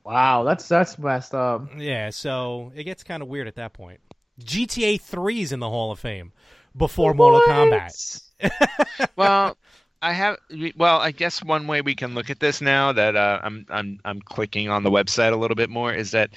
Wow, that's that's messed up. Yeah, so it gets kind of weird at that point. GTA 3 is in the Hall of Fame before Mortal Kombat. well, I have. Well, I guess one way we can look at this now that uh, I'm I'm I'm clicking on the website a little bit more is that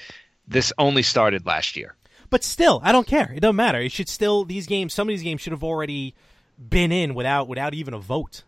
this only started last year. But still, I don't care. It doesn't matter. It should still these games. Some of these games should have already been in without without even a vote.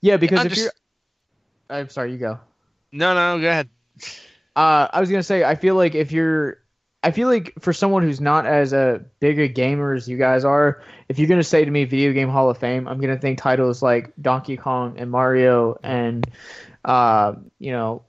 Yeah, because I'm if just- you're, I'm sorry, you go. No, no, go ahead. Uh, I was gonna say, I feel like if you're, I feel like for someone who's not as a big a gamer as you guys are, if you're gonna say to me Video Game Hall of Fame, I'm gonna think titles like Donkey Kong and Mario and, uh, you know,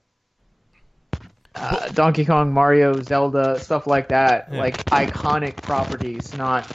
uh, Donkey Kong, Mario, Zelda, stuff like that, Yeah. like iconic properties, not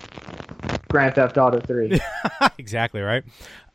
Grand Theft Auto Three. exactly right.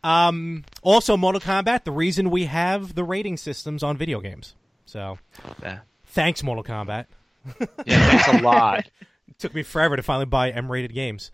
Um, also, Mortal Kombat. The reason we have the rating systems on video games. So, Yeah. thanks, Mortal Kombat. Yeah, thanks a lot. It took me forever to finally buy M-rated games.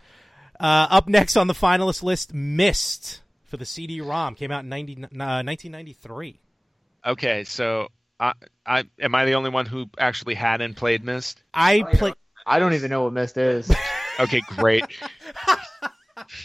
Uh, up next on the finalist list, Myst for the CD-ROM came out in 90, uh, 1993. Okay, so I, I am I the only one who actually had and played Myst? I yeah. played. I don't even know what Myst is. Okay, great.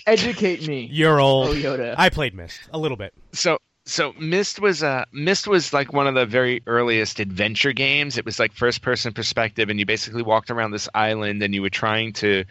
Educate me. You're old. Oh, Yoda. I played Myst a little bit. so so Myst was uh Myst was like one of the very earliest adventure games. It was like first person perspective, and you basically walked around this island and you were trying to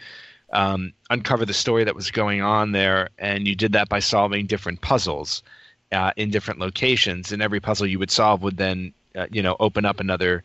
um, uncover the story that was going on there, and you did that by solving different puzzles uh, in different locations, and every puzzle you would solve would then uh, you know open up another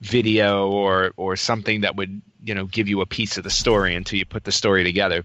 video or or something that would you know give you a piece of the story until you put the story together.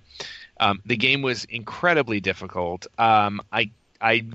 Um, the game was incredibly difficult. Um, I I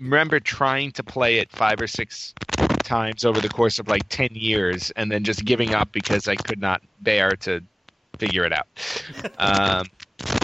remember trying to play it five or six times over the course of like ten years, and then just giving up because I could not bear to figure it out. Um,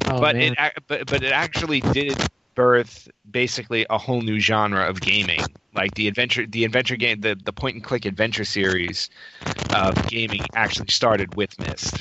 Oh, but man. it but but it actually did birth basically a whole new genre of gaming like the adventure the adventure game the, the point and click adventure series of gaming actually started with Myst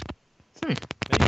There you go.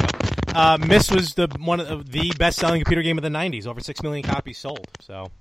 Uh, Myst was the one of the best-selling computer game of the '90s. Over six million copies sold. So,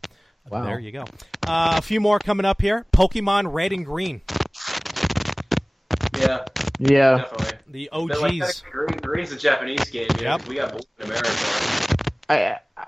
Wow. there you go. Uh, a few more coming up here. Pokemon Red and Green, Yeah, yeah. definitely. the But like, OGs. Green, Green's a Japanese game. You know, Yep. 'cause We got both in America. I, I,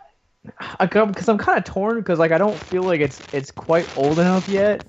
I because I'm kind of torn because like I don't feel like it's it's quite old enough yet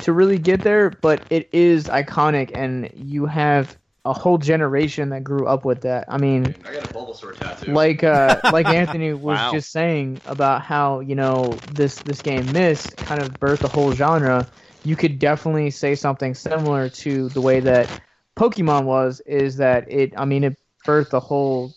to really get there, but it is iconic, and you have a whole generation that grew up with that. I mean, I got a Bulbasaur tattoo. like uh, like Anthony was Wow. just saying about how you know this this game Myst kind of birthed the whole genre. You could definitely say something similar to the way that Pokemon was. Is that it? I mean, it birthed the whole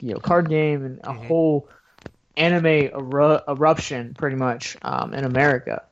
you know card game and a Mhm. whole anime eru- eruption pretty much um, in America.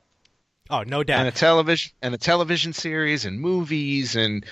Oh, no and doubt. a television and a television series and movies and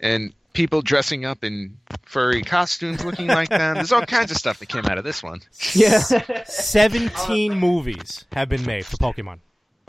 and people dressing up in furry costumes looking like them there's all kinds of stuff that came out of this one Yeah. Seventeen movies have been made for Pokemon.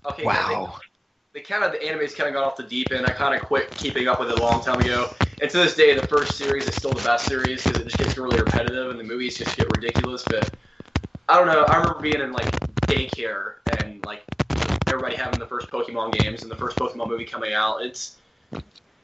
okay, wow They, they kind of the anime's kind of got off the deep end. I kind of quit keeping up with it a long time ago. And to this day, the first series is still the best series because it just gets really repetitive and the movies just get ridiculous. But I don't know. I remember being in like daycare and like everybody having the first Pokemon games and the first Pokemon movie coming out. It's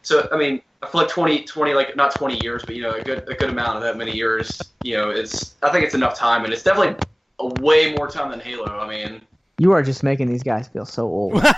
so I mean I feel like 20, 20 like not twenty years, but you know a good a good amount of that many years. You know, it's I think it's enough time, and it's definitely a way more time than Halo. I mean, you are just making these guys feel so old.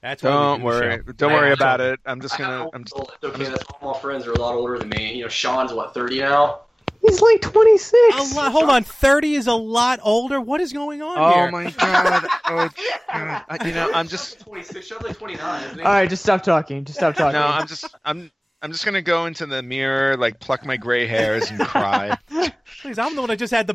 That's don't do worry show. don't I worry about it i'm just I got gonna i'm just old. It's okay. That's all my friends are a lot older than me. You know, Sean's what thirty now. He's like 26. A lot, hold on, thirty is a lot older. What is going on oh here? my god oh god I- you know i'm just twenty six. Sean's like twenty nine. All right, just stop talking. Just stop talking. no i'm just i'm i'm just gonna go into the mirror like pluck my gray hairs and cry Please, I'm the one that just had the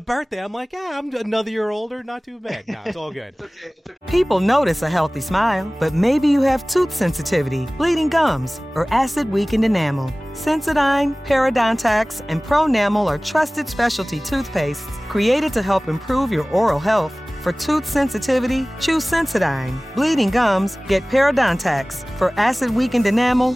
birthday. I'm like, yeah, I'm another year older. Not too bad. No, it's all good. It's okay. It's okay. People notice a healthy smile, but maybe you have tooth sensitivity, bleeding gums, or acid weakened enamel. Sensodyne, Parodontax, and Pronamel are trusted specialty toothpastes created to help improve your oral health. For tooth sensitivity, choose Sensodyne. Bleeding gums, get Parodontax. For acid weakened enamel,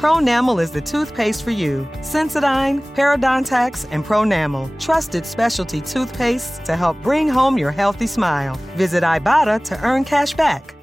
Pronamel is the toothpaste for you. Sensodyne, Parodontax, and Pronamel, trusted specialty toothpastes to help bring home your healthy smile. Visit Ibotta to earn cash back.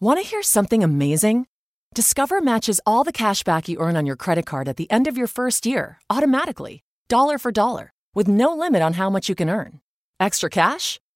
Want to hear something amazing? Discover matches all the cash back you earn on your credit card at the end of your first year automatically, dollar for dollar, with no limit on how much you can earn. Extra cash?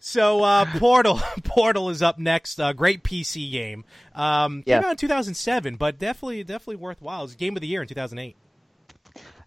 So uh, Portal, Portal is up next. Uh, great PC game. Um, Yeah. Came out in 2007, but definitely, definitely worthwhile. It's game of the year in 2008.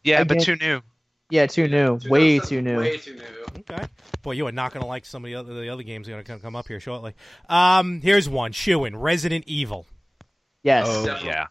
Yeah, but Again- too new. Yeah, too new. Way too new. Way too new. Okay. Boy, you are not going to like some of the other the other games that are going to come up here shortly. Um, here's one. Shooing Resident Evil. Yes. Oh Definitely. yeah,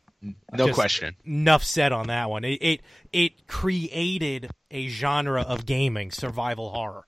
no Just- question. Enough said on that one. It, it it created a genre of gaming, survival horror.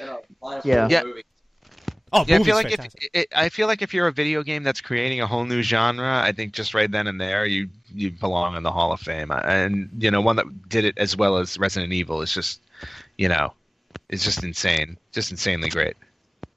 And a line of Yeah. Yeah. Oh, Yeah, I feel like if it, I feel like if you're a video game that's creating a whole new genre, I think just right then and there you you belong in the Hall of Fame. And you know, one that did it as well as Resident Evil is just, you know, it's just insane, just insanely great.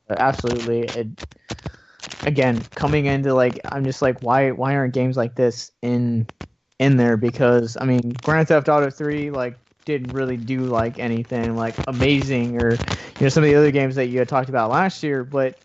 Uh, absolutely it, again coming into like i'm just like why why aren't games like this in in there because i mean grand theft auto 3 like didn't really do like anything like amazing or you know some of the other games that you had talked about last year but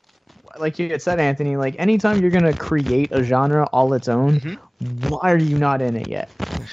like you had said anthony like anytime you're gonna create a genre all its own Mhm. why are you not in it yet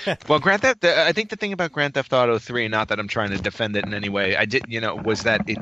Well, Grand Theft, I think the thing about Grand Theft Auto 3, not that I'm trying to defend it in any way, I did, you know, was that it,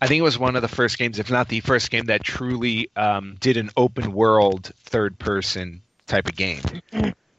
I think it was one of the first games, if not the first game, that truly um, did an open world third person type of game.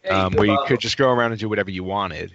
Um, where you could just go around and do whatever you wanted.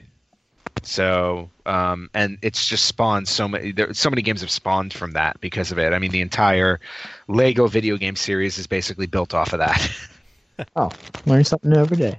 So, um, and it's just spawned so many. There, so many games have spawned from that because of it. I mean, the entire Lego video game series is basically built off of that. oh learn something new every day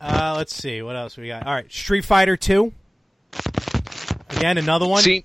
Uh, let's see what else we got. All right, Street Fighter Two. Again, another one. see,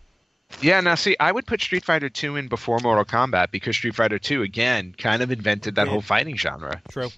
yeah, now see, I would put Street Fighter Two in before Mortal Kombat because Street Fighter Two again kind of invented that Yeah. whole fighting genre. True.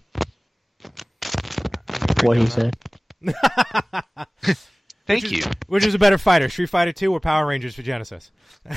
what he said Thank Which you. is- Which is a better fighter, Street Fighter Two or Power Rangers for Genesis?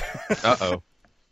Uh oh,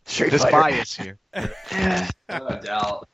Street this Fighter. bias here. No doubt.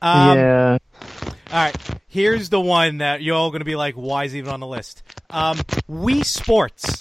Um, yeah All right, here's the one that you're all going to be like, why is even on the list? Um, Wii Sports.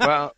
well,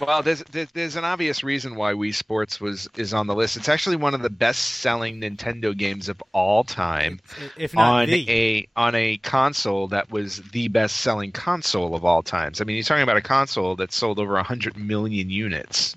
well, there's, there's there's an obvious reason why Wii Sports was is on the list. It's actually one of the best-selling Nintendo games of all time If not on the. a on a console that was the best-selling console of all times. I mean, you're talking about a console that sold over 100 million units.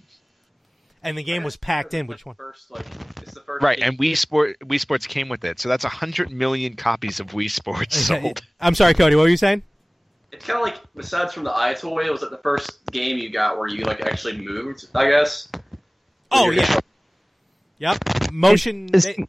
and the game was packed in. Which one? First, like, it's the first Right, game- and Wii Sport Wii Sports came with it, so that's 100 million copies of Wii Sports sold. I'm sorry, Cody. What were you saying? It's kind of like, besides from the EyeToy, it was like the first game you got where you like actually moved. I guess. Oh You're- yeah. Yep. Motion. Is- they-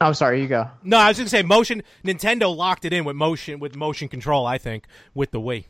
i'm sorry you go no, I was going to say motion. Nintendo locked it in with motion with motion control. I think with the Wii.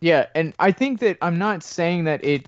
Yeah, and I think that I'm not saying that it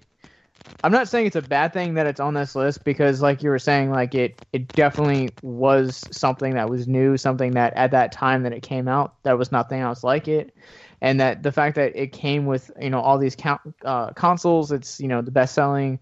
I'm not saying it's a bad thing that it's on this list because like you were saying like it it definitely was something that was new, something that at that time that it came out there was nothing else like it. And that the fact that it came with, you know, all these count, uh, consoles, it's, you know, the best selling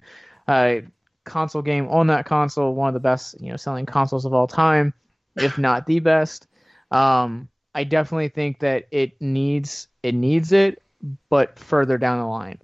uh, console game on that console, one of the best, you know, selling consoles of all time, if not the best. Um, I definitely think that it needs it needs it, but further down the line.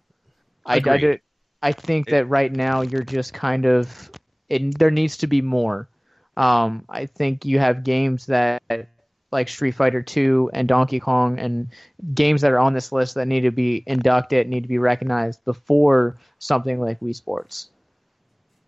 I, I, did- I think that right now you're just kind of it, there needs to be more. Um, I think you have games that like Street Fighter 2 and Donkey Kong and games that are on this list that need to be inducted, need to be recognized before something like Wii Sports.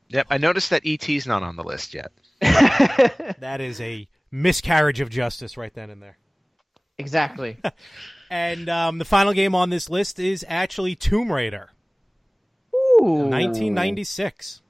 Yep, I noticed that ET's not on the list yet. That is a miscarriage of justice right then and there. exactly. And um, the final game on this list is actually Tomb Raider, Ooh. 1996.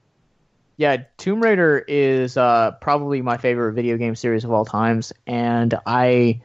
Yeah, Tomb Raider is uh, probably my favorite video game series of all times, and I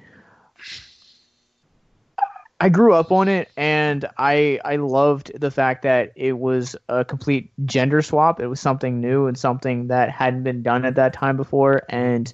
I grew up on it, and I I loved the fact that it was a complete gender swap. It was something new and something that hadn't been done at that time before, and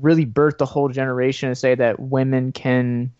really birthed the whole generation and say that women can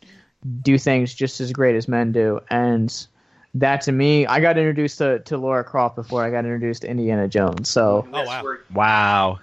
do things just as great as men do. And that to me, I got introduced to, to Laura Croft before I got introduced to Indiana Jones. So Oh, wow. Wow.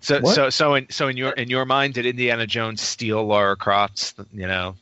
So What? so so in so in your in your mind, did Indiana Jones steal Laura Croft's you know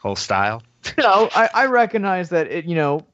whole style? no, I, I recognize that it. You know,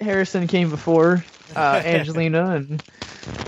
Harrison came before uh, Angelina and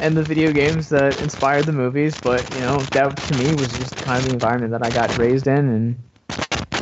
and the video games that inspired the movies. But you know, that to me was just kind of the environment that I got raised in, and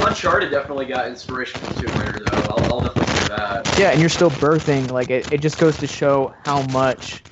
Uncharted definitely got inspiration from Tomb Raider, though. I'll, I'll definitely say that. yeah, and you're still birthing. Like it, it just goes to show how much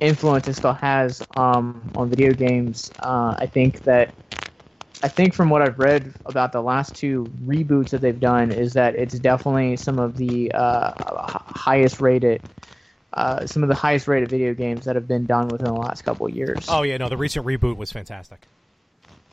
influence it still has um, on video games. Uh, I think that I think from what I've read about the last two reboots that they've done is that it's definitely some of the uh, highest rated. Uh, some of the highest rated video games that have been done within the last couple of years. Oh yeah, no, the recent reboot was fantastic.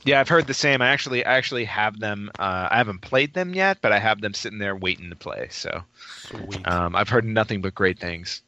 Yeah, I've heard the same. I actually I actually have them. Uh, I haven't played them yet, but I have them sitting there waiting to play. So Sweet. um, I've heard nothing but great things.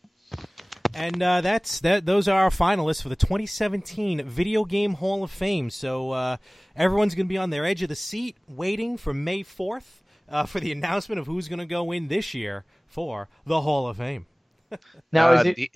And uh, that's that. Those are our finalists for the 2017 Video Game Hall of Fame. So uh, everyone's going to be on their edge of the seat, waiting for May 4th uh, for the announcement of who's going to go in this year for the Hall of Fame. now Uh, is it? the,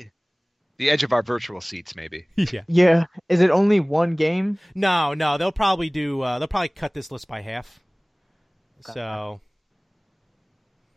the edge of our virtual seats, maybe. yeah. yeah, is it only one game? No, no, they'll probably do. Uh, they'll probably cut this list by half. So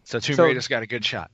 So Tomb So- Raider's got a good shot.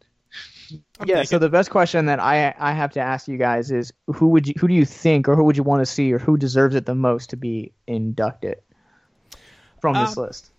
I'm yeah. thinking- So the best question that I I have to ask you guys is who would you who do you think or who would you want to see or who deserves it the most to be inducted from this Uh, list?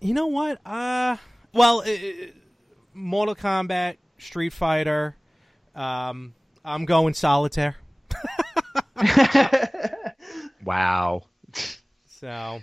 you know what? Uh, well, uh, Mortal Kombat, Street Fighter. Um, I'm going Solitaire. Wow. So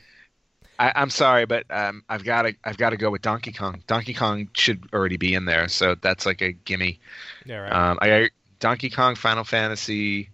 I, I'm sorry, but um, I've got to I've got to go with Donkey Kong. Donkey Kong should already be in there, so that's like a gimme. yeah, right. Um, I Donkey Kong, Final Fantasy,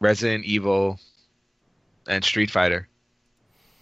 Resident Evil, and Street Fighter.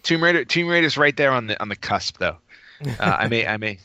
Tomb Raider, Tomb Raider's right there on the on the cusp, though. Uh, I may, I may.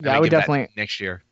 Yeah, I may would give definitely- next year.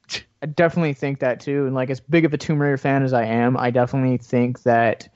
I definitely think that too. And like as big of a Tomb Raider fan as I am, I definitely think that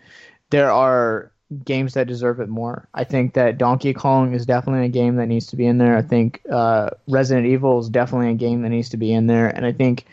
there are games that deserve it more. I think that Donkey Kong is definitely a game that needs to be in there. I think uh, Resident Evil is definitely a game that needs to be in there. And I think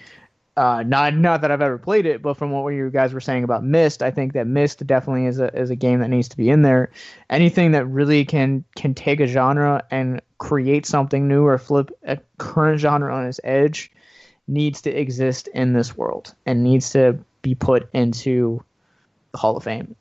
uh, not not that I've ever played it, but from what you guys were saying about Myst, I think that Myst definitely is a is a game that needs to be in there. Anything that really can can take a genre and create something new or flip a current genre on its edge needs to exist in this world and needs to be put into the Hall of Fame.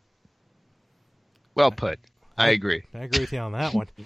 Well put. I agree. I agree with you on that one.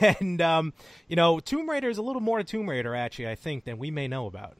And um, you know, Tomb Raider is a little more to Tomb Raider, actually. I think than we may know about.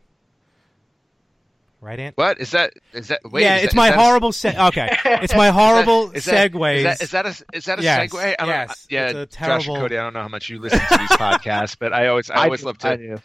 Right, Ant? What is that? Is that? Wait, yeah, is it's that- my is that a- horrible. Se- okay, it's my horrible is that- segues. Is that, is that a is that a Yes, segue? I don't, yes, yeah, it's a Josh and Cody. I don't know how much you listen to these podcasts, but I always I always do- love I to do.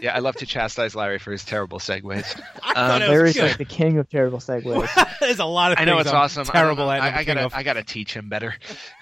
Yeah I love to chastise Larry for his terrible segues. I thought Um, Larry's like the king of terrible segues. There's a lot of I know things it's I'm awesome. Terrible I. I, I'm I thinking gotta of. I gotta teach him better.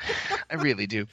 I really do.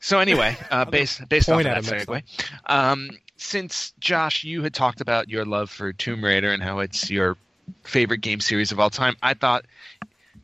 So anyway, uh, based based off point of at that segue, um, since Josh, you had talked about your love for Tomb Raider and how it's your favorite game series of all time, I thought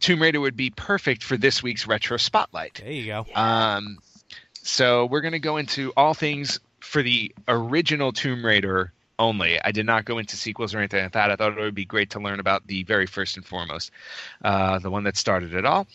Tomb Raider would be perfect for this week's retro spotlight. There you go. Um, so we're going to go into all things for the original Tomb Raider only. I did not go into sequels or anything like that. I thought it would be great to learn about the very first and foremost, uh, the one that started it all.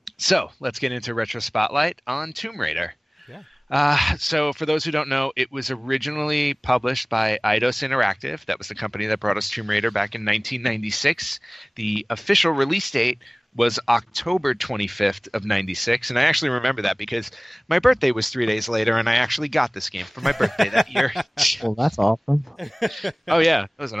So let's get into retro spotlight on Tomb Raider. Yeah. Uh, so, for those who don't know, it was originally published by Eidos Interactive. That was the company that brought us Tomb Raider back in 1996. The official release date was October 25th of 96, and I actually remember that because my birthday was three days later, and I actually got this game for my birthday that year. well, that's awesome. oh yeah, it was an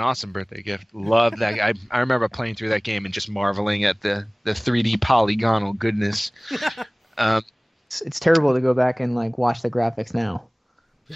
awesome birthday gift. Loved that. I I remember playing through that game and just marveling at the the 3D polygonal goodness. Um, It's, it's terrible to go back and like watch the graphics now.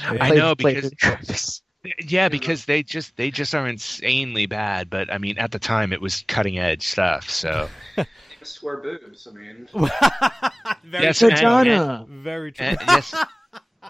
I Play- know because the graphics. Yeah, because they just they just are insanely bad. But I mean, at the time, it was cutting edge stuff. So Square boobs. I mean, very Yes, true. and- Vagina. Very true. and, yes,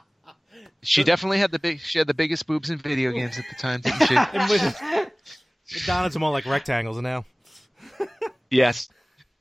she definitely had the big she had the biggest boobs in video games at the time, didn't she? And McDonald's are more like rectangles now. yes.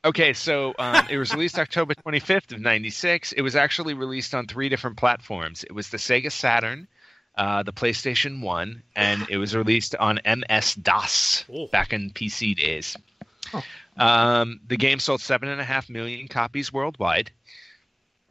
Okay, so um, it was released October 25th of 96. It was actually released on three different platforms. It was the Sega Saturn, uh, the PlayStation 1, and it was released on MS-DOS Ooh. back in PC days. Um, the game sold 7.5 million copies worldwide,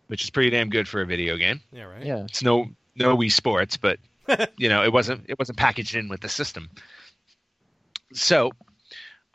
which is pretty damn good for a video game. Yeah, right. Yeah. It's no no Wii Sports, but you know it wasn't it wasn't packaged in with the system. So,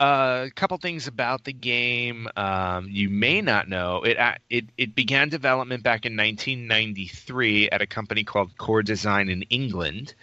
a couple things about the game um, you may not know. It it it began development back in 1993 at a company called Core Design in England,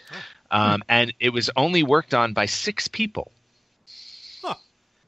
um, and it was only worked on by six people.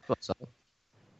What's up?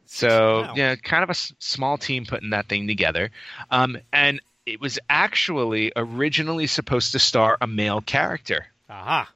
So Wow. yeah, kind of a s- small team putting that thing together, um, and it was actually originally supposed to star a male character. Aha.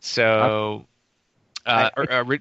So, uh, I- or- uh, ri-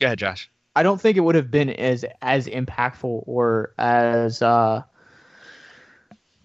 go ahead, Josh. I don't think it would have been as as impactful or as uh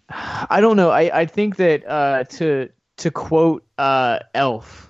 I don't know. I, I think that uh to to quote uh Elf,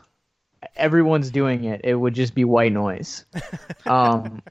everyone's doing it. It would just be white noise. Um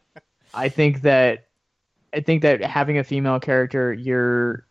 I think that I think that having a female character you're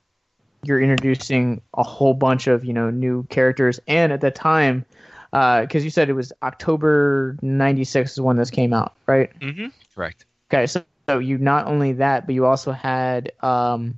you're introducing a whole bunch of, you know, new characters and at the time because you said it was October '96 is when this came out, right? Mm-hmm. Correct. Okay, so, so you not only that, but you also had um,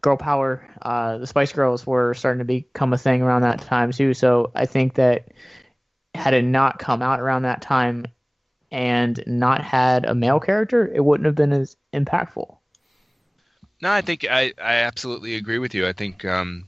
girl power. Uh, the Spice Girls were starting to become a thing around that time too. So I think that had it not come out around that time and not had a male character, it wouldn't have been as impactful. No, I think I, I absolutely agree with you. I think um,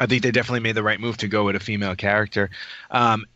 I think they definitely made the right move to go with a female character. Um,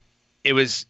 it was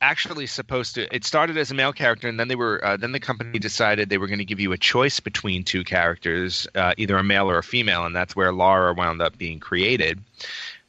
actually supposed to. It started as a male character, and then they were uh, then the company decided they were going to give you a choice between two characters, uh, either a male or a female, and that's where Laura wound up being created.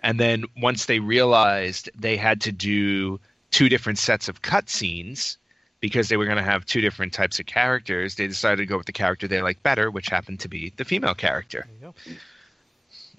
And then once they realized they had to do two different sets of cutscenes because they were going to have two different types of characters, they decided to go with the character they liked better, which happened to be the female character. There you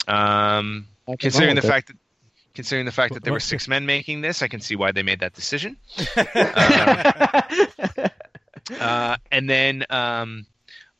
go. Um, considering the it. fact that considering the fact that there were six men making this, I can see why they made that decision. Uh, and then um,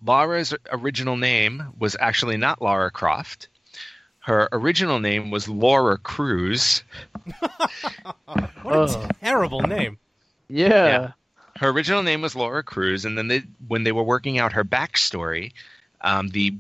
Laura's original name was actually not Laura Croft. Her original name was Laura Cruz. What a Oh. terrible name. yeah. Yeah. Her original name was Laura Cruz, and then they, when they were working out her backstory, um, the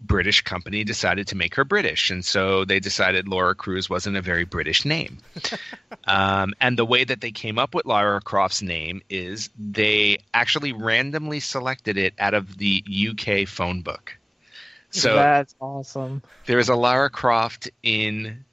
British company decided to make her British, and so they decided Laura Cruz wasn't a very British name. um, and the way that they came up with Lara Croft's name is they actually randomly selected it out of the UK phone book. So That's awesome. there is a Lara Croft in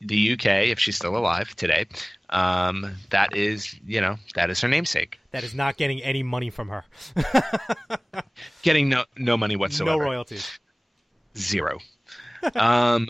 the UK, if she's still alive today. Um, that is, you know, that is her namesake. That is not getting any money from her. Getting no no money whatsoever. No royalties. Zero. um,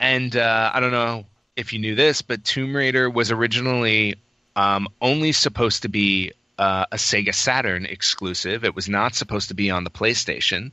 and uh, I don't know if you knew this, but Tomb Raider was originally um, only supposed to be uh, a Sega Saturn exclusive. It was not supposed to be on the PlayStation.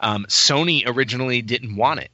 Um, Sony originally didn't want it.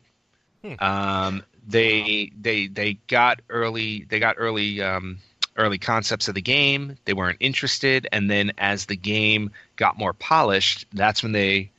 Um, they they they got early they got early um, early concepts of the game. They weren't interested, and then as the game got more polished, that's when they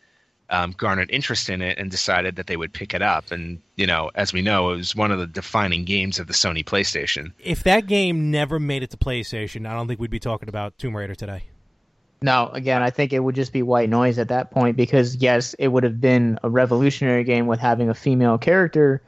um, garnered interest in it and decided that they would pick it up. And you know, as we know, it was one of the defining games of the Sony PlayStation. If that game never made it to PlayStation, I don't think we'd be talking about Tomb Raider today. No, again, I think it would just be white noise at that point because yes, it would have been a revolutionary game with having a female character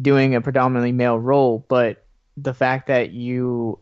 doing a predominantly male role, but the fact that you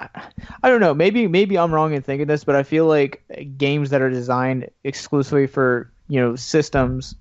I, don't know, maybe maybe I'm wrong in thinking this, but I feel like games that are designed exclusively for, you know, systems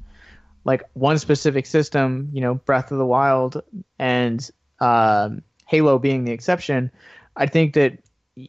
like one specific system, you know, Breath of the Wild and um, Halo being the exception, I think that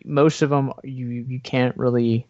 most of them you you can't really.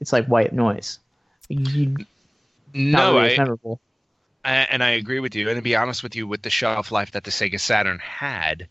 It's like white noise. You, No, really I, memorable. And I agree with you. And to be honest with you, with the shelf life that the Sega Saturn had,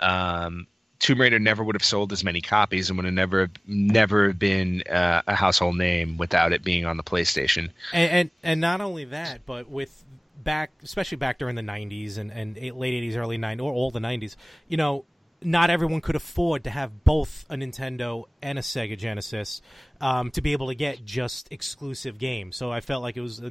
um, Tomb Raider never would have sold as many copies and would have never never been uh, a household name without it being on the PlayStation. And, and and not only that, but with back, especially back during the '90s and and late '80s, early '90s, or all the '90s, you know, not everyone could afford to have both a Nintendo and a Sega Genesis um, to be able to get just exclusive games. So I felt like it was a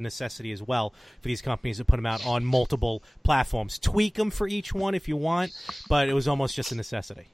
necessity as well for these companies to put them out on multiple platforms. Tweak them for each one if you want, but it was almost just a necessity.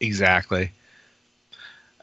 Exactly.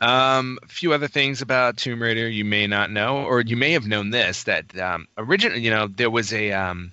Um, a few other things about Tomb Raider you may not know, or you may have known this that um, originally, you know, there was a um,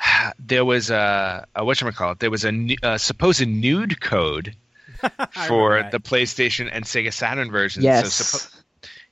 there was a, a what call it? There was a, a supposed nude code for the PlayStation and Sega Saturn versions. Yes. So, suppo-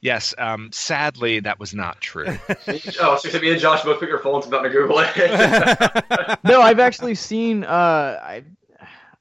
yes. Um, sadly, that was not true. oh, so me and Josh both put your phones about to Google it. no, I've actually seen. Uh, I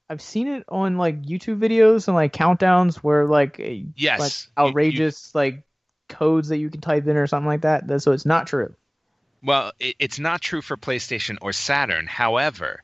I've seen it on like YouTube videos and like countdowns where like Yes. like You- you- outrageous like codes that you can type in or something like that. That- So it's not true. Well, it, it's not true for PlayStation or Saturn. However,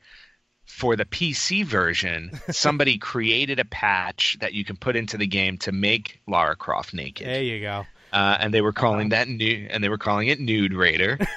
for the PC version, somebody created a patch that you can put into the game to make Lara Croft naked, There you go. uh, and they were calling that new, and they were calling it Nude Raider.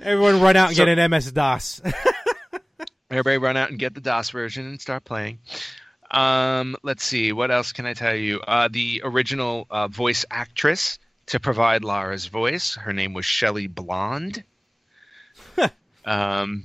Everyone run out and So- get an MS DOS. Everybody run out and get the DOS version and start playing. Um, let's see, what else can I tell you? Uh, the original uh, voice actress to provide Lara's voice, her name was Shelley Blond. um,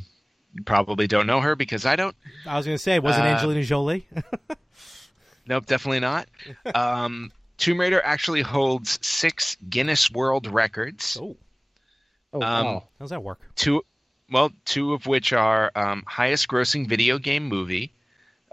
you probably don't know her because I don't. I was going to say, wasn't Uh, Angelina Jolie? Nope, definitely not. Um, Tomb Raider actually holds six Guinness World Records. oh, oh Um, wow. how's that work? two well two of which are um, highest grossing video game movie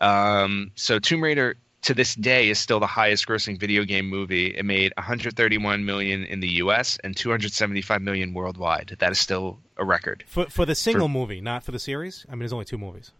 um, so tomb raider to this day is still the highest grossing video game movie it made 131 million in the us and 275 million worldwide that is still a record For for the single movie, not for the series. I mean, there's only two movies.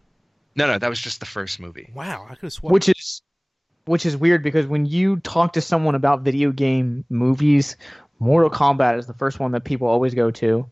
no no that was just the first movie Wow, I could have sworn. Which is which is weird because when you talk to someone about video game movies, Mortal Kombat is the first one that people always go to,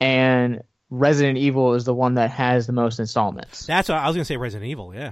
and Resident Evil is the one that has the most installments. That's what I was going to say. Resident Evil. Yeah.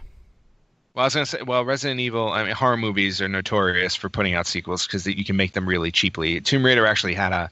Well i was going to say well resident evil i mean horror movies are notorious for putting out sequels because you can make them really cheaply tomb raider actually had a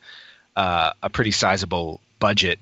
uh, a pretty sizable budget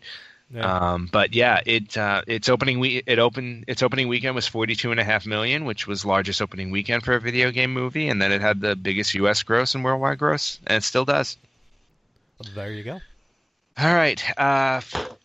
Yeah. Um, but yeah, it uh, its opening week it opened its opening weekend was forty two and a half million, which was largest opening weekend for a video game movie, and then it had the biggest U.S. gross and worldwide gross, and it still does. there you go. All right, a uh,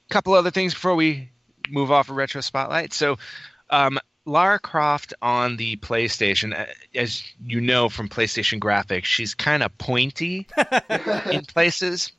couple other things before we move off of retro spotlight. So, um, Lara Croft on the PlayStation, uh, as you know from PlayStation graphics, she's kind of pointy in places.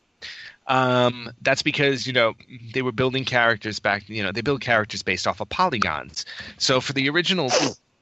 Um, that's because you know they were building characters back. You know they build characters based off of polygons. So for the original,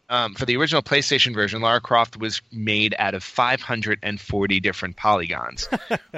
um, for the original PlayStation version, Lara Croft was made out of 540 different polygons,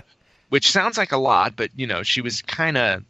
which sounds like a lot, but you know she was kind of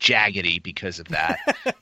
jaggedy because of that.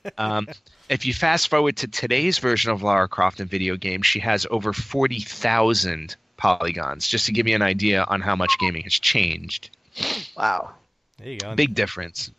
um, if you fast forward to today's version of Lara Croft in video games, she has over 40,000 polygons. Just to give you an idea on how much gaming has changed Wow. There you go. big difference.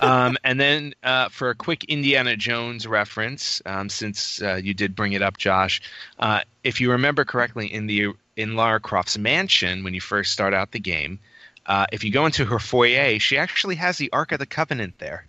um, and then uh, for a quick Indiana Jones reference, um, since uh, you did bring it up, Josh, uh, if you remember correctly, in the in Lara Croft's mansion when you first start out the game, uh, if you go into her foyer, she actually has the Ark of the Covenant there.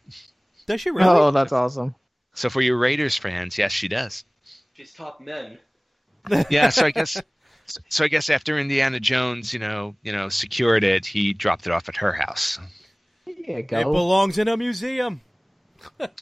Does she really? Oh, that's awesome. So for your Raiders fans, yes, she does. She's top men. Yeah, so I guess. So I guess after Indiana Jones, you know, you know, secured it, he dropped it off at her house. Yeah, it go. belongs in a museum.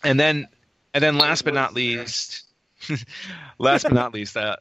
and then and then last but not least last but not least uh,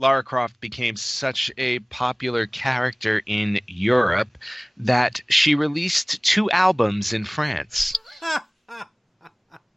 lara croft became such a popular character in europe that she released two albums in france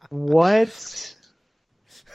What?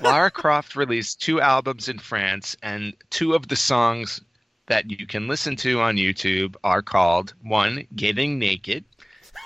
lara croft released two albums in france and two of the songs that you can listen to on youtube are called one getting naked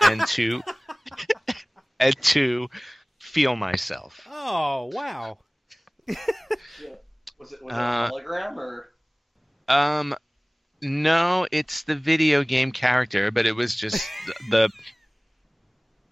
and two and two feel myself Oh wow. Was it was it Uh, a hologram or? Um, no, it's the video game character, but it was just the the,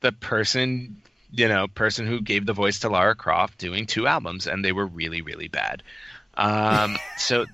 the person, you know, person who gave the voice to Lara Croft doing two albums, and they were really, really bad. Um, so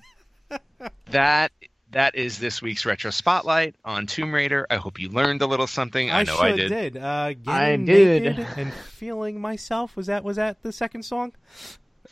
that that is this week's retro spotlight on Tomb Raider. I hope you learned a little something. I, know sure I did. Uh, getting I did. naked and feeling myself. Was that was that the second song?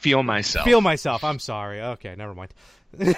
Feel myself. Feel myself. I'm sorry. Okay, never mind.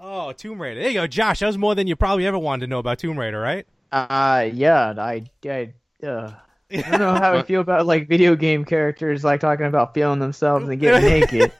oh, Tomb Raider. There you go, Josh. That was more than you probably ever wanted to know about Tomb Raider, right? Uh, yeah, I, I, uh, I don't know how I feel about like video game characters like talking about feeling themselves and getting naked.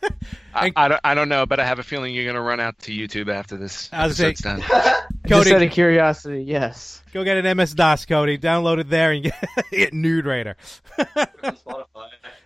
I, I, don't, I don't know, but I have a feeling you're going to run out to YouTube after this I was episode's done. Just out Cody, of curiosity, yes. go get an MS DOS, Cody. Download it there and get, get Nude Raider. on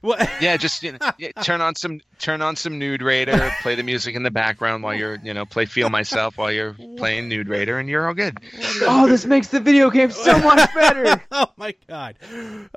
What? Yeah, just you know, yeah, turn on some turn on some Nude Raider, play the music in the background while you're you know play Feel Myself while you're playing Nude Raider, and you're all good. Oh, this makes the video game so much better. Oh my god.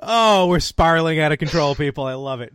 Oh, we're spiraling out of control, people. I love it.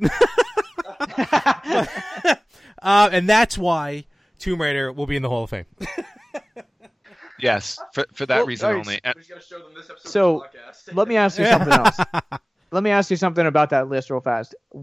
Uh, and that's why Tomb Raider will be in the Hall of Fame. Yes, for for that Well, reason alright, only. We just gotta show them this episode So, of the podcast. Let me ask you something else. Let me ask you something about that list real fast. Uh,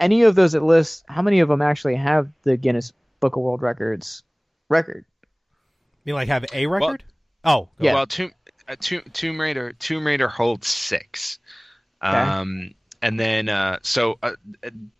Any of those that list, how many of them actually have the Guinness Book of World Records record? You like have a record? oh, Yeah. Well, Tomb, uh, Tomb, Tomb Raider, Tomb Raider holds six. Okay. Um, and then uh, so uh,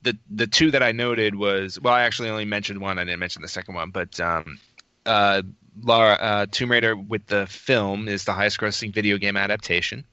the the two that I noted was well, I actually only mentioned one. I didn't mention the second one, but um, uh, Laura uh, Tomb Raider with the film is the highest grossing video game adaptation,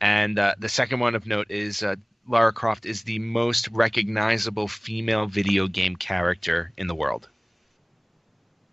and uh, the second one of note is. Uh, Lara Croft is the most recognizable female video game character in the world.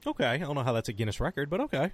Okay, I don't know how that's a Guinness record, but okay.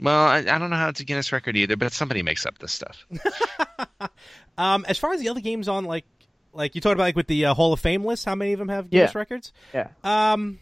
Well, I, I don't know how it's a Guinness record either, but somebody makes up this stuff. Um, as far as the other games on, like, like you talked about, like with the uh, Hall of Fame list, how many of them have Guinness Yeah. records? Yeah. Um,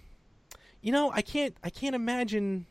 you know, I can't, I can't imagine.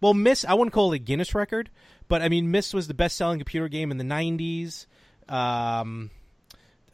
Well, Myst, I wouldn't call it a Guinness record, but I mean, Myst was the best-selling computer game in the '90s. Um,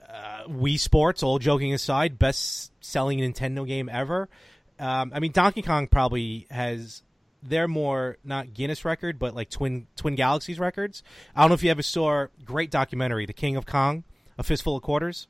uh, Wii Sports, all joking aside, best-selling Nintendo game ever. Um, I mean, Donkey Kong probably has they're more not Guinness record, but like Twin Twin Galaxies records. I don't know if you ever saw great documentary, The King of Kong, A Fistful of Quarters.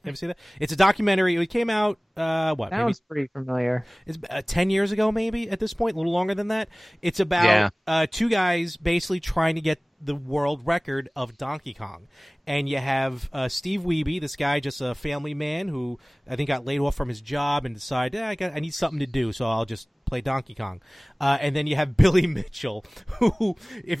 You ever see that? It's a documentary. It came out uh, what maybe Sounds pretty familiar. it's uh, 10 years ago maybe at this point a little longer than that it's about Yeah. uh, two guys basically trying to get the world record of donkey kong. And you have uh, steve wiebe this guy just a family man who i think got laid off from his job and decided eh, I, got, I need something to do so i'll just play donkey kong. Uh, and then you have billy mitchell who if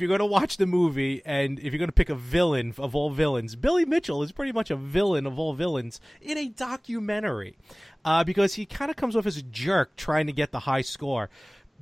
you're going to watch the movie and if you're going to pick a villain of all villains billy mitchell is pretty much a villain of all villains in a documentary. Uh, because he kind of comes off as a jerk trying to get the high score.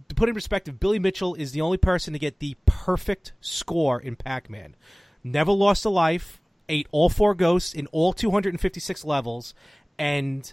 To put in perspective, Billy Mitchell is the only person to get the perfect score in Pac Man. Never lost a life, ate all four ghosts in all 256 levels, and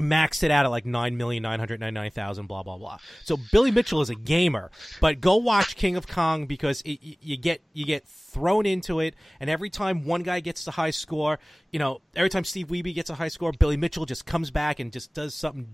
maxed it out at like 9,999,000, blah, blah, blah. So Billy Mitchell is a gamer, but go watch King of Kong because it, you get you get thrown into it, and every time one guy gets the high score, you know, every time Steve Wiebe gets a high score, Billy Mitchell just comes back and just does something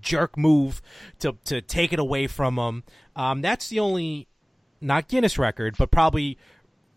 jerk move to to take it away from him. Um, that's the only not Guinness record, but probably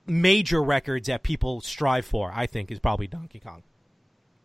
major records that people strive for. I think is probably Donkey Kong.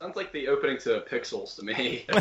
Sounds like the opening to Pixels to me.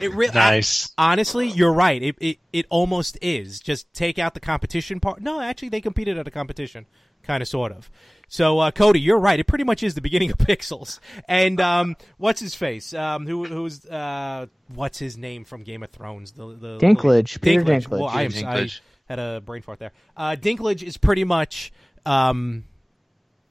It really Nice. honestly, you're right. It, it it almost is. Just take out the competition part. No, actually, they competed at a competition, kind of, sort of. So, uh, Cody, you're right. It pretty much is the beginning of Pixels. And um, what's his face? Um, who who's uh, what's his name from Game of Thrones? The, the Dinklage, Peter Dinklage. Well, I, am, Peter I had a brain fart there. Uh, Dinklage is pretty much, um,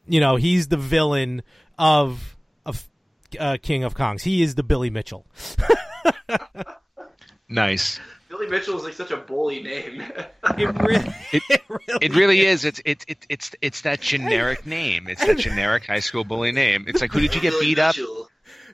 you know, he's the villain of of uh, King of Kongs. He is the Billy Mitchell. Nice. Billy Mitchell is like such a bully name. It really, It- it really It really is. It's it's it's it's it's that generic name. It's that generic high school bully name. It's like who did you get Billy beat up?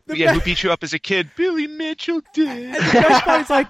The Yeah, be- who beat you up as a kid? Billy Mitchell did. And the best part is like,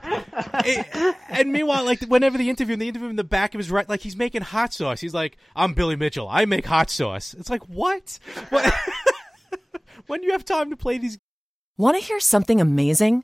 it- and meanwhile, like whenever the interview, and the interview in the back of his right, like he's making hot sauce. He's like, "I'm Billy Mitchell. I make hot sauce." It's like, what? what? when do you have time to play these? Want to hear something amazing?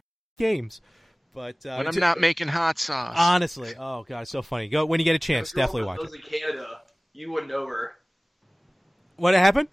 Games. But uh, when I'm not making hot sauce. honestly, oh god, it's so funny. Go when you get a chance, Girl definitely that watch it. in Canada. You wouldn't know her. What happened?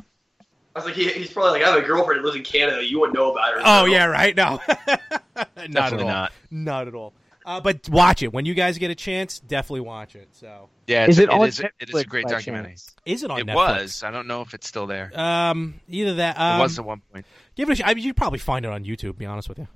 I was like, he, he's probably like, I have a girlfriend who lives in Canada. You wouldn't know about her. Oh yeah, right. No, not at all. not. Not at all. Uh, but watch it when you guys get a chance. Definitely watch it. So, Yeah, Is it's, it on is, it is a great documentary. chance? is it on It Netflix? was. I don't know if it's still there. Um, either that. Um, it was at one point. Give it a shot. Mean, you'd probably find it on YouTube. Be honest with you.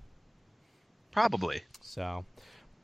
Probably. So,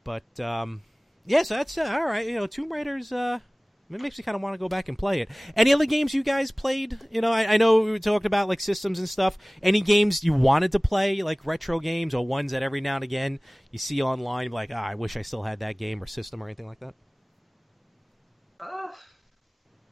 but um, yeah. So that's uh, all right. You know, Tomb Raider's. Uh, it makes me kind of want to go back and play it. Any other games you guys played? You know, I, I know we talked about like systems and stuff. Any games you wanted to play, like retro games or ones that every now and again you see online, like, ah, I wish I still had that game or system or anything like that. Uh,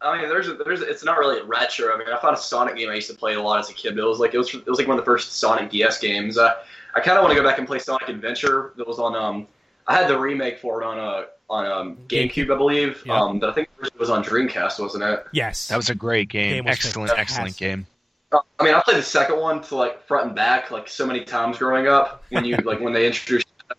I mean, there's a, there's a, it's not really retro. I mean, I found a Sonic game I used to play a lot as a kid. But it was like it was it was like one of the first Sonic DS games. Uh, I kind of want to go back and play Sonic Adventure. That was on um, I had the remake for it on a on um GameCube, I believe. Yeah. Um, but I think it was on Dreamcast, wasn't it? Yes, That was a great game. Game excellent, fantastic. excellent game. Uh, I mean, I played the second one to like front and back like so many times growing up when you like when they introduced it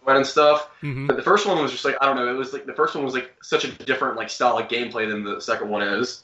and stuff. hmm But the first one was just like I don't know. It was like the first one was like such a different like style of gameplay than the second one is.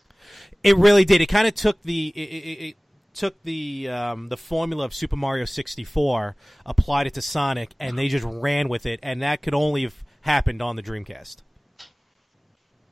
It really did. It kind of took the it, it, it took the um, the formula of Super Mario 64, applied it to Sonic, and they just ran with it. And that could only have happened on the Dreamcast.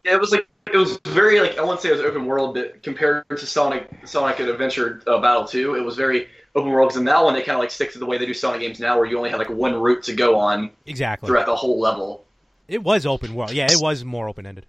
Yeah, it was like it was very like I wouldn't say it was open world, but compared to Sonic Sonic and Adventure uh, Battle Two, it was very open world. Because in that one, they kind of like stick to the way they do Sonic games now, where you only have like one route to go on Exactly. throughout the whole level. It was open world. Yeah, it was more open ended.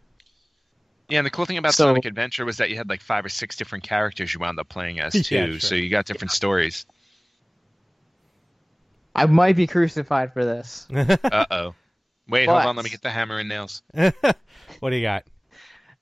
Yeah, and the cool thing about So- Sonic Adventure was that you had like five or six different characters you wound up playing as too, Yeah, sure. so you got different stories. I might be crucified for this. Uh oh. Wait, hold on. Let me get the hammer and nails. what do you got?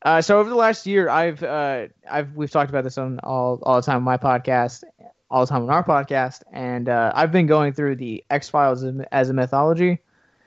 Uh, so over the last year, I've uh, I've we've talked about this on all all the time on my podcast, all the time on our podcast, and uh, I've been going through the X Files as a mythology,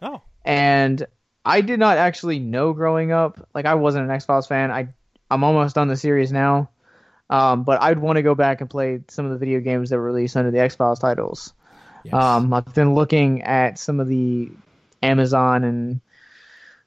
Oh, and I did not actually know growing up. Like I wasn't an X Files fan. I I'm almost done the series now, um, but I'd want to go back and play some of the video games that were released under the X Files titles. yes. Um, I've been looking at some of the Amazon and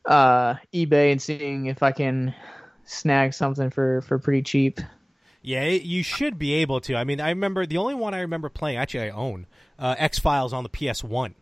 uh, eBay and seeing if I can snag something for, for pretty cheap. yeah, it- you should be able to. I mean, I remember the only one I remember playing. Actually, I own uh, X Files on the PS One.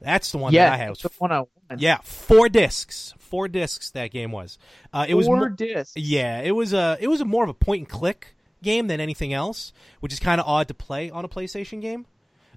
That's the one yeah, that I had. It was the one I. Yeah, four discs. Four discs. That game was. Uh, it was Four discs. Yeah, it was a it was a more of a point and click game than anything else, which is kind of odd to play on a PlayStation game,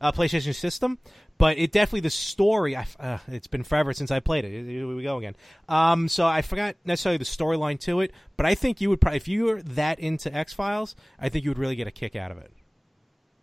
uh, PlayStation system. But it definitely the story. I, uh, it's been forever since I played it. Here we go again. Um, so I forgot necessarily the storyline to it, but I think you would probably if you were that into X Files, I think you would really get a kick out of it.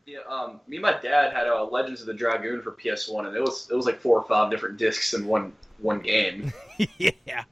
Yeah, um, me and my dad had uh, Legends of the Dragoon for PS One, and it was it was like four or five different discs in one one game. yeah,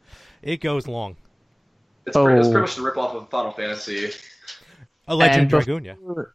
it goes long. It's, pretty, it's Oh. pretty much the rip off of Final Fantasy. A Legend And Dragoon. Yeah. before,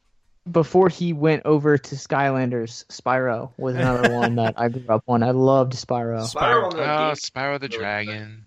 before he went over to Skylanders, Spyro was another one that I grew up on. I loved Spyro. Spyro on the Oh, Game- Spyro the really Dragon.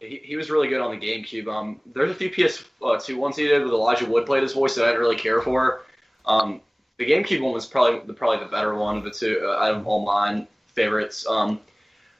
he, he was really good on the GameCube. Um, there's a few PS uh, two ones he did with Elijah Wood played his voice that I didn't really care for. Um, the GameCube one was probably the probably the better one of the two uh, out of all mine favorites. Um,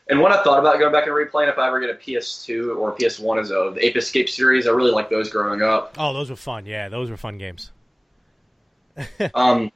and when I thought about going back and replaying, if I ever get a PS2 or a PS1 as a the Ape Escape series, I really like those growing up. Oh, those were fun. Yeah, those were fun games. Um,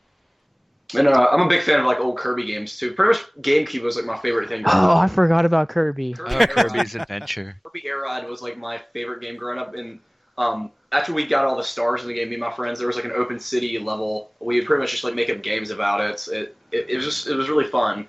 and uh, I'm a big fan of like old Kirby games too. Pretty much GameCube was like my favorite thing. Oh, up. I forgot about Kirby. Oh, Kirby's Adventure. Kirby Air Ride was like my favorite game growing up. And um, after we got all the stars in the game, me and my friends, there was like an open city level. We would pretty much just like make up games about it. It, it, it was just it was really fun.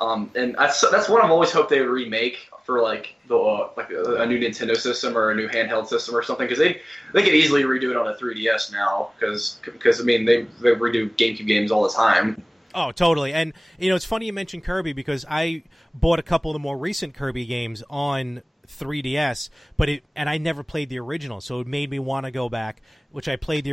Um, and that's that's one I've always hoped they would remake for like the uh, like a, a new Nintendo system or a new handheld system or something because they they could easily redo it on a 3DS now because because I mean they they redo GameCube games all the time. Oh, totally. And you know, it's funny you mentioned Kirby because I bought a couple of the more recent Kirby games on 3DS, but it and I never played the original, so it made me want to go back. Which I played the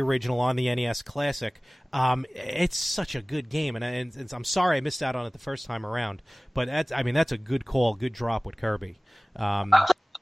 original on the NES Classic. Um, it's such a good game, and, I, and I'm sorry I missed out on it the first time around. But that's, I mean, that's a good call, good drop with Kirby. Um,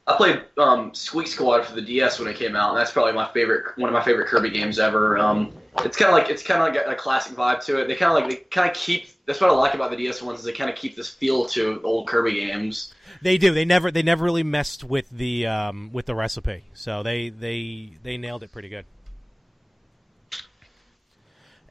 I played um, Squeak Squad for the DS when it came out, and that's probably my favorite, one of my favorite Kirby games ever. Um, it's kind of like it's kind of like a, a classic vibe to it. They kind of like they kind of keep. That's what I like about the DS ones is they kind of keep this feel to old Kirby games. They do. They never. They never really messed with the um, with the recipe. So they they they nailed it pretty good.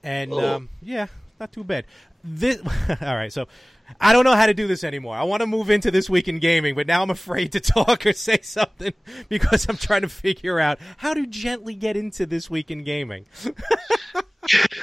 And Oh. um, yeah, not too bad. This. all right. So I don't know how to do this anymore. I want to move into this week in gaming, but now I'm afraid to talk or say something because I'm trying to figure out how to gently get into this week in gaming.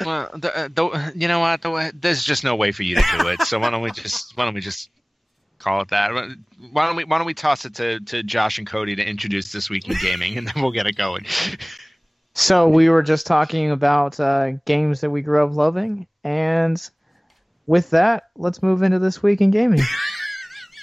Well, the, uh, the, you know what? The, there's just no way for you to do it. So why don't we just why don't we just call it that? Why don't we why don't we toss it to, to Josh and Cody to introduce this week in gaming, and then we'll get it going. So we were just talking about uh, games that we grew up loving, and with that, let's move into this week in gaming.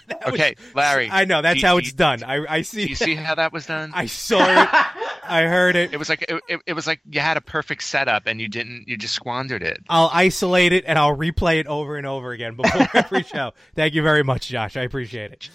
That was- Okay, Larry. I know that's do- how do it's you- done. I I see. you see how that was done? I saw it. I heard it. It was like it, it, it was like you had a perfect setup and you didn't. You just squandered it. I'll isolate it and I'll replay it over and over again before every show. Thank you very much, Josh. I appreciate it.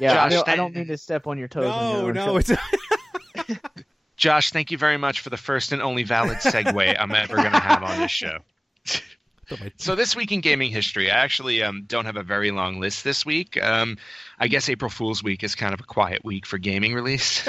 Yeah, I, Josh, don't, I don't mean to step on your toes. on No, your no, show. it's Josh, thank you very much for the first and only valid segue I'm ever going to have on this show. So this week in gaming history, I actually um, don't have a very long list this week. Um, I guess April Fool's week is kind of a quiet week for gaming release.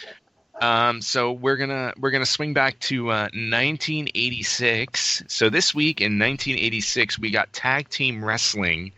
um, so we're gonna we're gonna swing back to uh, 1986. So this week in 1986, we got tag team wrestling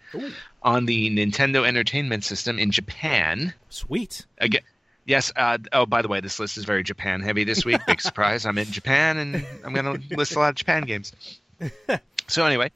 on the Nintendo Entertainment System in Japan. sweet. Again, yes. Uh, oh, by the way, this list is very Japan heavy this week. Big surprise! I'm in Japan, and I'm going to list a lot of Japan games. So anyway,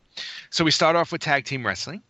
so we start off with tag team wrestling.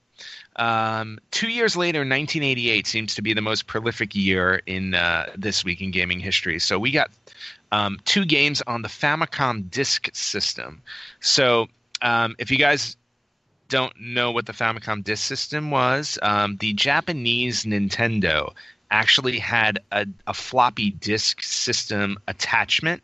Um, two years later, 1988 seems to be the most prolific year in uh, this week in gaming history. So we got um, two games on the Famicom Disk System. So um, if you guys don't know what the Famicom Disk System was, um, the Japanese Nintendo actually had a, a floppy disk system attachment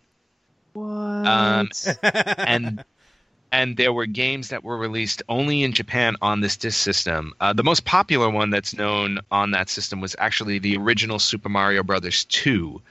What? Um, and and there were games that were released only in Japan on this disc system. Uh, the most popular one that's known on that system was actually the original Super Mario Brothers 2.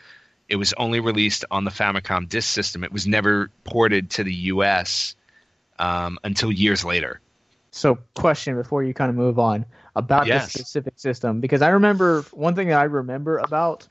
It was only released on the Famicom disc system. It was never ported to the US um, until years later. So, question before you kind of move on about Yes. the specific system, because I remember one thing that I remember about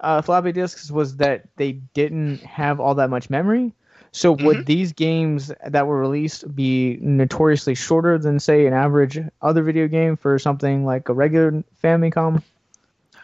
uh, floppy disks was that they didn't have all that much memory. So, Mm-hmm. would these games that were released be notoriously shorter than, say, an average other video game for something like a regular Famicom?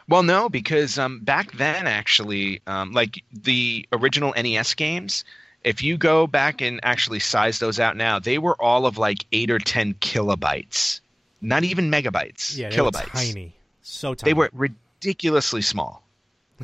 Well, no, because um, back then, actually, um, like the original NES games, if you go back and actually size those out now, they were all of like eight or ten kilobytes, not even megabytes, Yeah, kilobytes. tiny. So tiny. They were ridiculously small.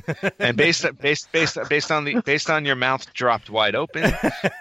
and based based based based on the based on your mouth dropped wide open,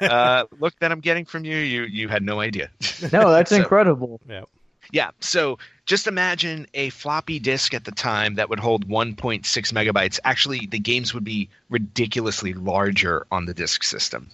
uh, look that I'm getting from you, you you had no idea. No, that's So- incredible. Yeah. Yeah. So just imagine a floppy disk at the time that would hold 1.6 megabytes. Actually, the games would be ridiculously larger on the disk system.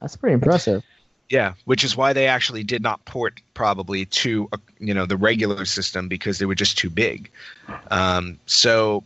That's pretty impressive. Yeah, which is why they actually did not port probably to uh, you know the regular system because they were just too big. Um, so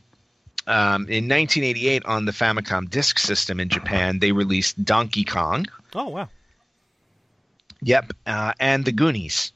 um, in 1988 on the Famicom disk system in Japan, they released Donkey Kong. Oh wow. Yep, uh, and the Goonies.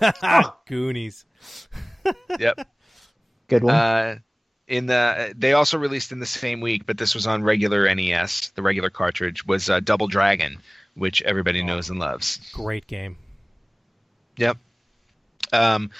Goonies. Yep. Good one. Uh, in the they also released in the same week, but this was on regular NES. The regular cartridge was uh, Double Dragon, which everybody knows and loves. Great game. Yep. Um,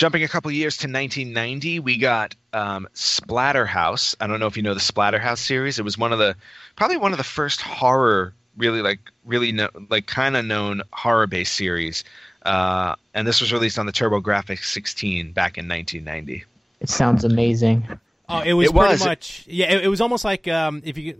jumping a couple years to 1990, we got um, Splatterhouse. I don't know if you know the Splatterhouse series. It was one of the probably one of the first horror, really like really no, like kind of known horror based series. Uh, and this was released on the TurboGrafx 16 back in 1990. It sounds amazing. Oh, it was It pretty was. much yeah. It, it was almost like um, if you,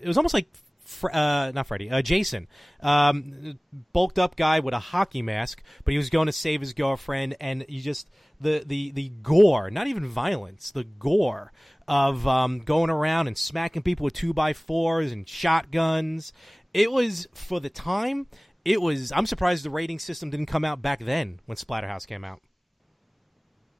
it was almost like Fr- uh, not Freddy, uh, Jason, um, bulked up guy with a hockey mask, but he was going to save his girlfriend, and you just the the the gore, not even violence, the gore of um, going around and smacking people with two by fours and shotguns. It was for the time. It was. I'm surprised the rating system didn't come out back then when Splatterhouse came out.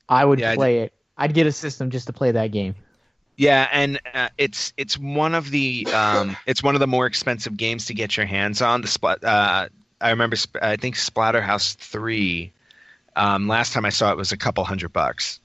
I would Yeah, I play it. I'd get a system just to play that game. Yeah, and uh, it's it's one of the um, it's one of the more expensive games to get your hands on. The splat. Uh, I remember. Sp- I think Splatterhouse three. Um, last time I saw it was a couple hundred bucks.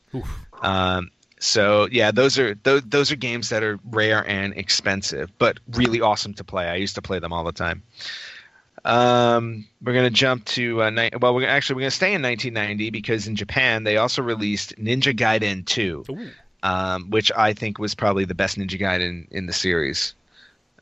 Um, so yeah, those are those, those are games that are rare and expensive, but really awesome to play. I used to play them all the time. Um, we're gonna jump to uh, ni- well, we're actually we're gonna stay in 1990 because in Japan they also released Ninja Gaiden 2 um, which I think was probably the best Ninja Gaiden in the series.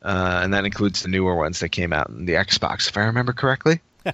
Uh, and that includes the newer ones that came out in the Xbox, if I remember correctly.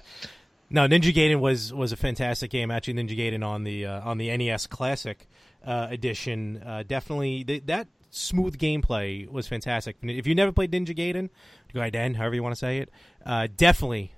No, Ninja Gaiden was was a fantastic game. Actually, Ninja Gaiden on the uh, on the NES Classic uh, edition, uh, definitely th- that smooth gameplay was fantastic. If you never played Ninja Gaiden, Gaiden, however you want to say it, uh, definitely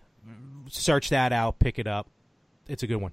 search that out, pick it up. It's a good one.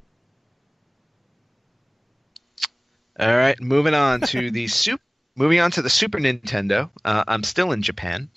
All right, moving on to the soup. Moving on to the Super Nintendo. Uh, I'm still in Japan.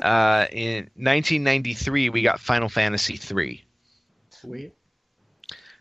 Uh, in 1993, we got Final Fantasy III. Sweet.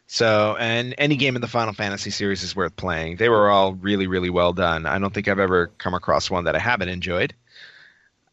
So, and any game in the Final Fantasy series is worth playing. They were all really, really well done. I don't think I've ever come across one that I haven't enjoyed.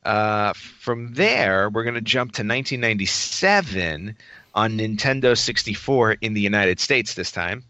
Uh, from there, we're going to jump to 1997 on Nintendo 64 in the United States this time.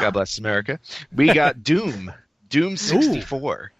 God bless America. We got Doom. Doom 64.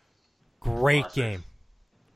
Great game.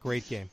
Great game.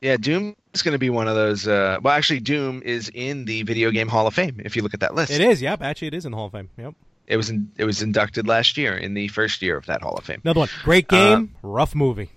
Yeah, Doom is going to be one of those. Uh, well, actually, Doom is in the Video Game Hall of Fame. If you look at that list, It is. Yep. Actually, it is in the Hall of Fame. Yep. It was in, it was inducted last year in the first year of that Hall of Fame. Another one. Great game. rough movie.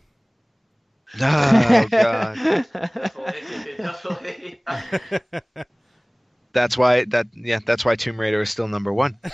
Oh god, Definitely. That's why that yeah that's why Tomb Raider is still number one.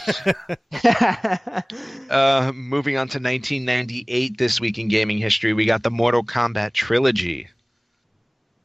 Uh, moving on to 1998, this week in gaming history, we got the Mortal Kombat trilogy.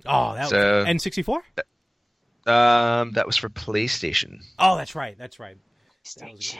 Oh, that So- was N sixty four. Um, that was for PlayStation. Oh, that's right. That's right. That good.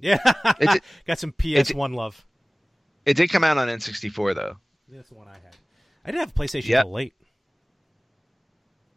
Yeah, It did- got some PS One love. It did come out on N64 though. That's the one I had. I didn't have a PlayStation Yep. till late.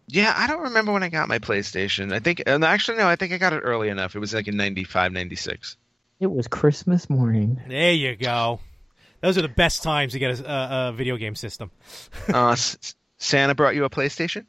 Yeah, I don't remember when I got my PlayStation. I think, uh, no, actually, no, I think I got it early enough. It was like in 95, 96. it was Christmas morning. There you go. Those are the best times to get a, a, a video game system. Uh, S- Santa brought you a PlayStation?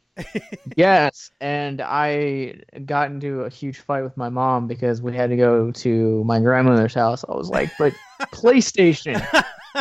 Yes, and I got into a huge fight with my mom because we had to go to my grandmother's house. I was like, "But PlayStation,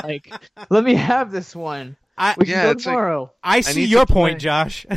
like, let me have this one. I We can Yeah, go it's like- tomorrow." I see need your point, play. Josh.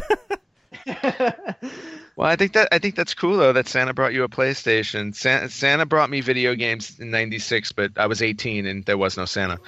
Well, I think that I think that's cool though that Santa brought you a PlayStation. Santa, Santa brought me video games in '96, but I was 18 and there was no Santa.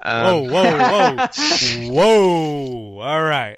Um, whoa, whoa, whoa, whoa! All right.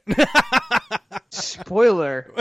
Spoiler.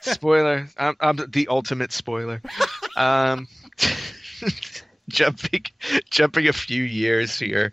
spoiler! I'm, I'm the ultimate spoiler. Um, jumping, jumping a few years here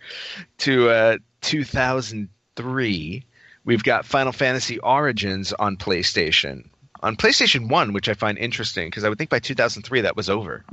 to uh, 2003, we've got Final Fantasy Origins on PlayStation. On PlayStation One, which I find interesting because I would think by 2003 that was over.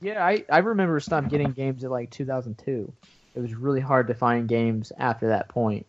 Yeah, I, I remember stopped getting games at like 2002. It was really hard to find games after that point.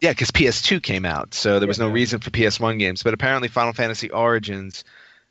Yeah, because PS2 came out, so there was no Yeah. reason for PS1 games. But apparently, Final Fantasy Origins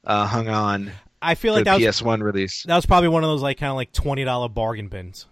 uh, hung on I feel for like the that was PS1 release. that was probably one of those like kind of like twenty dollar bargain bins.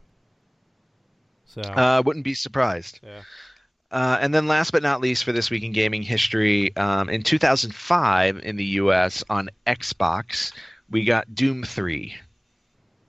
So Uh, wouldn't be surprised. yeah. Uh, and then, last but not least, for this week in gaming history, um, in 2005 in the U.S. on Xbox, we got Doom 3.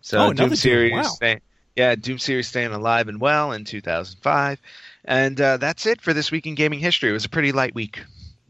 So Oh, Doom, series, wow. stay- yeah, Doom series staying alive and well in 2005, and uh, that's it for this week in gaming history. It was a pretty light week.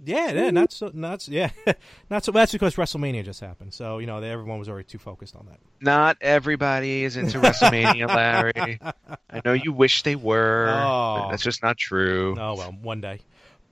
Yeah, yeah, not so, not so, yeah, not so. That's because WrestleMania just happened, so you know everyone was already too focused on that. Not everybody is into WrestleMania, Larry. I know you wish they were. but Oh. that's just not true. Oh well, one day.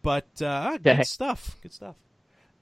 But uh, Yeah. good stuff. Good stuff.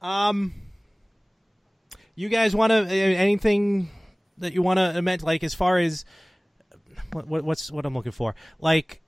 Um, you guys want to anything that you want to amend, like as far as what, what what's what I'm looking for? Like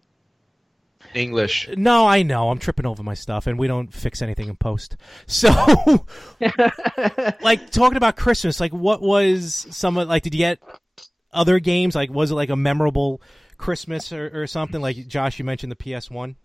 English. no, I know I'm tripping over my stuff, and we don't fix anything in post. So, like talking about Christmas, like what was some of like? Did you get other games? Like, was it like a memorable Christmas or, or something? Like Josh, you mentioned the PS One.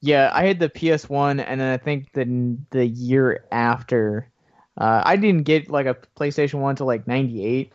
Yeah, I had the PS1, and then I think the the year after, uh, I didn't get like a PlayStation One till like '98,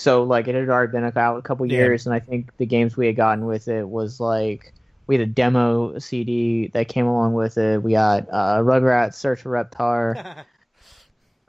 so like it had already been out a couple Yeah. years, and I think the games we had gotten with it was like we had a demo CD that came along with it. We got uh, Rugrats, Search for Reptar,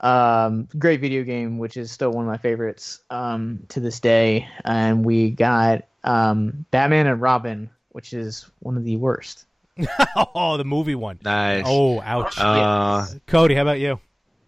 um, great video game, which is still one of my favorites um, to this day, and we got um, Batman and Robin, which is one of the worst. oh, the movie one. Nice. Oh, ouch. Uh, Cody, how about you?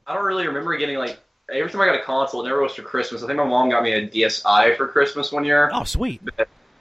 I don't really remember getting like every time I got a console, it never was for Christmas. I think my mom got me a DSi for Christmas one year. Oh, sweet.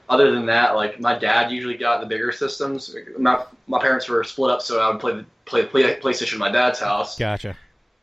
Other than that, like my dad usually got the bigger systems. My, my parents were split up, so I would play the play the play, PlayStation at my dad's house. Gotcha.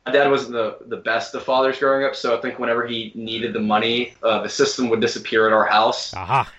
My dad wasn't the the best of fathers growing up, so I think whenever he needed the money, uh, the system would disappear at our house. Aha.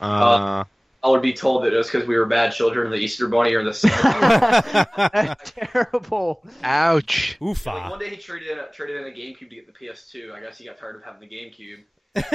uh, I would be told that it was because we were bad children, of the Easter Bunny or the Santa. That's terrible. ouch. Like, Oofa. one day he traded in a, traded in a GameCube to get the PS2. I guess he got tired of having the GameCube.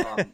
Um,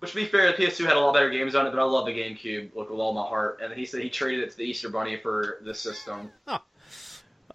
which, to be fair, the PS2 had a lot better games on it, but I love the GameCube like, with all my heart. And he said he traded it to the Easter Bunny for the system.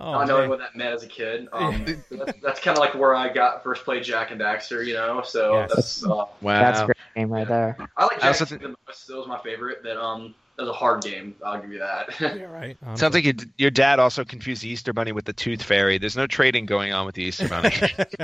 Oh, Not knowing man. what that meant as a kid. Um, that's that's kind of like where I got first played Jak and Daxter, you know. So Yes. that's uh, Wow. That's a great game right there. I like I Jack also the most. That was my favorite, but um, it was a hard game. I'll give you that. Yeah, right. Um, Sounds like your, your dad also confused the Easter Bunny with the Tooth Fairy. There's no trading going on with the Easter Bunny.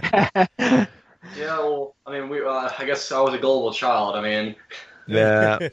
yeah, well, I mean, we. Uh, I guess I was a gullible child. I mean, yeah.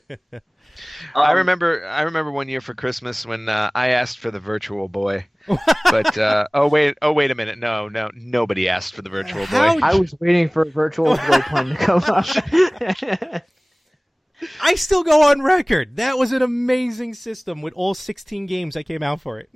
Um, I remember. I remember one year for Christmas when uh, I asked for the Virtual Boy, but uh, oh wait, oh wait a minute, no, no, nobody asked for the Virtual How- Boy. I was waiting for a Virtual Boy Pun to come up. I still go on record. That was an amazing system with all 16 games that came out for it.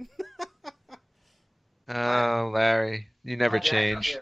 Oh, Larry, you never my dad change.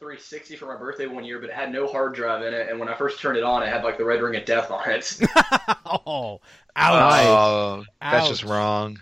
A 360 for my birthday one year, but it had no hard drive in it. And when I first turned it on, it had like the red ring of death on it. oh, ouch. Oh, that's just wrong.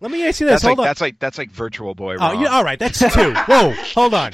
Let me ask you this. That's like Hold on. that's like that's like Virtual Boy Oh, yeah, all right. That's two. Whoa, hold on.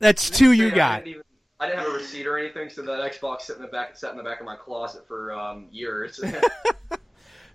That's two you I got. didn't, even, I didn't have a receipt or anything, so that Xbox sat in the back, sat in the back of my closet for um, years.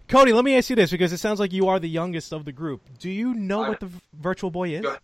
Cody, let me ask you this because it sounds like you are the youngest of the group. Do you know I- what the v- Virtual Boy is? Go ahead.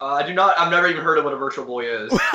Uh, I do not. I've never even heard of what a Virtual Boy is.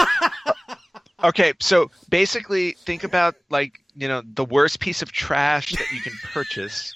Okay, so basically, think about like you know the worst piece of trash that you can purchase.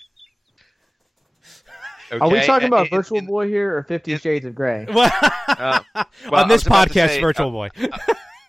Are we talking about In- in- Virtual Boy here or Fifty in- Shades of Grey? Well, Uh, well, on I this was about to podcast, say, Virtual uh, Boy.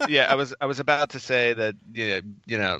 yeah, I was I was about to say that you know, you know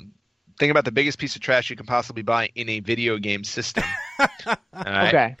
think about the biggest piece of trash you can possibly buy in a video game system. All right? Okay.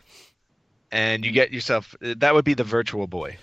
And you get yourself that would be the Virtual Boy.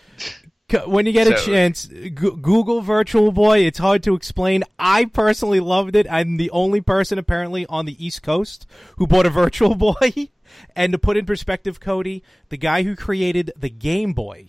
When you get a chance, G- Google Virtual Boy. It's hard to explain. I personally loved it. I'm the only person apparently on the East Coast who bought a Virtual Boy. And to put in perspective, Cody, the guy who created the Game Boy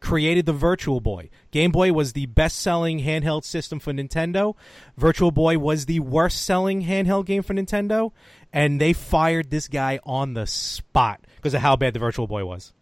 created the Virtual Boy. Game Boy was the best-selling handheld system for Nintendo. Virtual Boy was the worst-selling handheld game for Nintendo, and they fired this guy on the spot because of how bad the Virtual Boy was.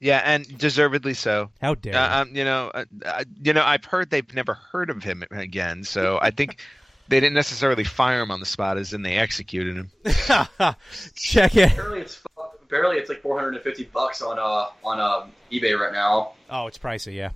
Yeah, and deservedly so. How dare you. Uh, um, you know, uh, uh, you know, I've heard they've never heard of him again. So I think they didn't necessarily fire him on the spot, as in they executed him. Check it. barely, it's barely it's like 450 bucks on uh on um, eBay right now. Oh, it's pricey, yeah.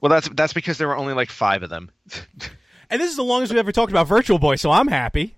Well, that's that's because there were only like five of them. And this is the longest we've ever talked about Virtual Boy, so I'm happy.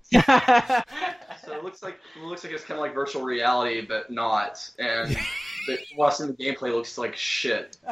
So it looks like it looks like it's kind of like virtual reality, but not. And the, watching the gameplay looks like shit.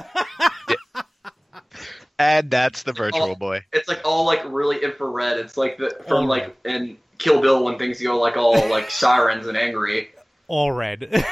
And that's the Virtual Oh. Boy. It's like all like really infrared. It's like the Oh, from like in Kill Bill when things go like all like sirens and angry. All red.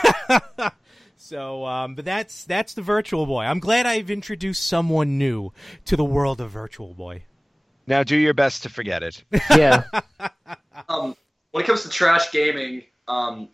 so, um, but that's that's the Virtual Boy. I'm glad I've introduced someone new to the world of Virtual Boy. Now do your best to forget it. Yeah. Um, when it comes to trash gaming, um,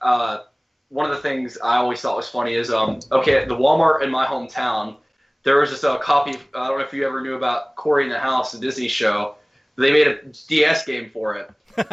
uh, one of the things I always thought was funny is um, okay, the Walmart in my hometown, there was just a copy. I don't know if you ever knew about Cory in the House, the Disney show. They made a DS game for it.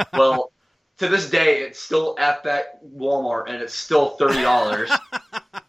well, to this day, it's still at that Walmart, and it's still thirty dollars.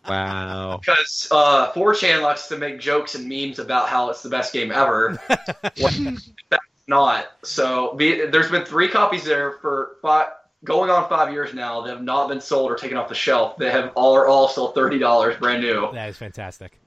Wow. because uh, 4chan likes to make jokes and memes about how it's the best game ever. that's not. So the, there's been three copies there for five, going on five years now that have not been sold or taken off the shelf. They have all are all still thirty dollars, brand new. That is fantastic.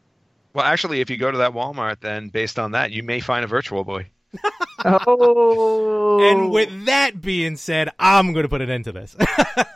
Well, actually, if you go to that Walmart, then based on that, you may find a Virtual Boy. Oh. And with that being said, I'm going to put an end to this.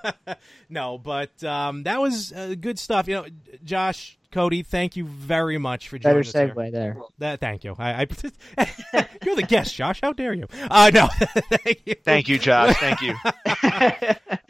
no, but um, that was uh, good stuff. You know, Josh, Cody, thank you very much for joining better us. here. segue there. That, thank you. I, I you're the guest, Josh. How dare you? Uh, no, thank you. Thank you, Josh. Thank you.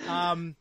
Um,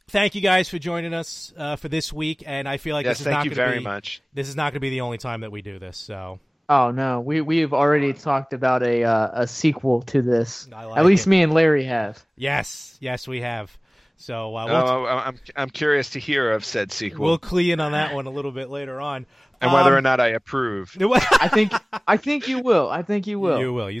thank you guys for joining us uh, for this week, and I feel like yes, this is thank not you gonna very be, much. This is not going to be the only time that we do this. So Oh no, we we've already talked about a uh, a sequel to this. Like At least it. me and Larry have. yes, yes, we have. So uh, we'll, Oh, I'm I'm curious to hear of said sequel we'll key in on that one a little bit later on, and whether Um, or not I approve. I think I think you will. I think you will. You will. You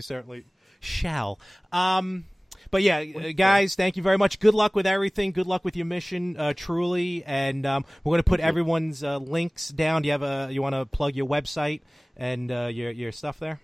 certainly shall. Um, but yeah, uh, guys, thank you very much. Good luck with everything. Good luck with your mission, uh, truly. And um, we're going to put everyone's uh, links down. Do you have a? You want to plug your website and uh, your your stuff there?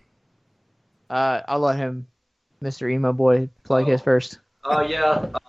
Uh, I'll let him, Mr. Emo Boy, plug his first. Uh, yeah. Um,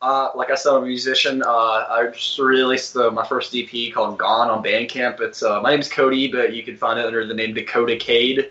uh, like I said, I'm a musician. Uh, I just released the, my first EP called Gone on Bandcamp. It's uh, my name's Cody, but you can find it under the name Dakota Kade.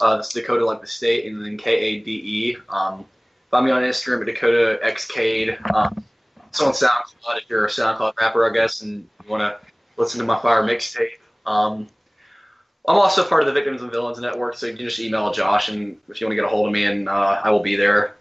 Uh, that's Dakota like the state, and then K A D E. Um, find me on Instagram at Dakota X Kade. Um, it's on SoundCloud if you're a SoundCloud rapper, I guess, and you want to listen to my Fire mixtape. Um, I'm also part of the Victims and Villains Network, so you can just email Josh, and if you want to get a hold of me, and uh, I will be there.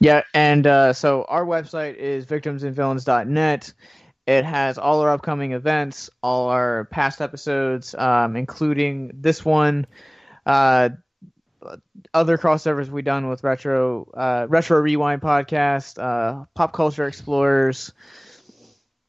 Yeah, and uh, so our website is victimsandvillains.net. It has all our upcoming events, all our past episodes, um, including this one, uh, other crossovers we've done with retro uh, retro rewind podcast, uh, pop culture explorers,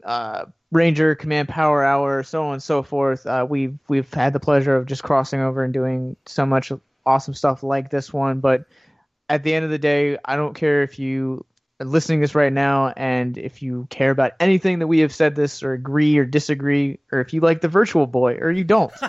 uh, Ranger Command Power Hour, so on and so forth. Uh, we've we've had the pleasure of just crossing over and doing so much awesome stuff like this one, but at the end of the day, I don't care if you are listening to this right now and if you care about anything that we have said this or agree or disagree, or if you like the virtual boy or you don't.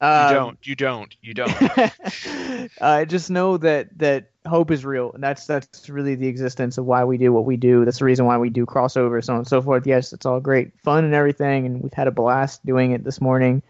You Um, don't. You don't. You don't. uh, just know that that hope is real, and that's that's really the existence of why we do what we do. That's the reason why we do crossovers, so on and so forth. Yes, it's all great fun and everything, and we've had a blast doing it this morning,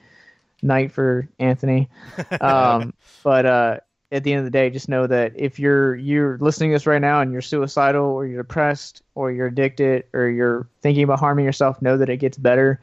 night for Anthony. Um, but uh, at the end of the day, just know that if you're you're listening to this right now and you're suicidal or you're depressed or you're addicted or you're thinking about harming yourself, know that it gets better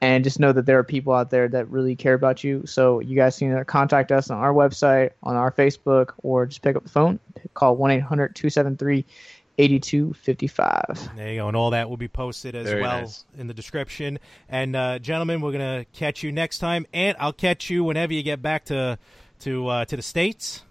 and just know that there are people out there that really care about you. So you guys can either contact us on our website, on our Facebook, or just pick up the phone, call 1-800-273-8255. There you go, and all that will be posted as Very well nice. in the description. And uh, gentlemen, we're gonna catch you next time, and I'll catch you whenever you get back to to uh, to the states.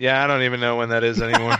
Yeah, I don't even know when that is anymore.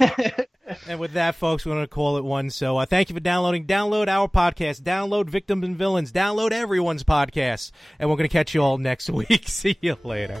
And with that, folks, we're going to call it one. So uh, thank you for downloading. Download our podcast. Download Victims and Villains. Download everyone's podcast. And we're going to catch you all next week. See you later.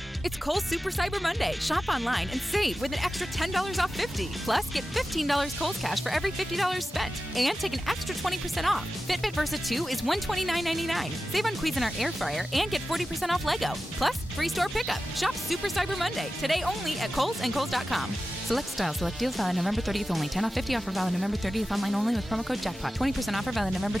It's Kohl's Super Cyber Monday. Shop online and save with an extra $10 off 50. Plus, get $15 Kohl's cash for every $50 spent. And take an extra 20% off. Fitbit Versa 2 is $129.99. Save on Cuisinart Air Fryer and get 40% off Lego. Plus, free store pickup. Shop Super Cyber Monday today only at Kohl's and Kohl's.com. Select styles, select deals valid November 30th only. 10 off 50 offer valid November 30th online only with promo code jackpot. 20% offer valid November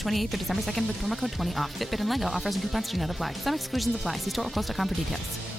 28th through December 2nd with promo code 20 off. Fitbit and Lego offers and coupons do not apply. Some exclusions apply. See store or kohls.com for details.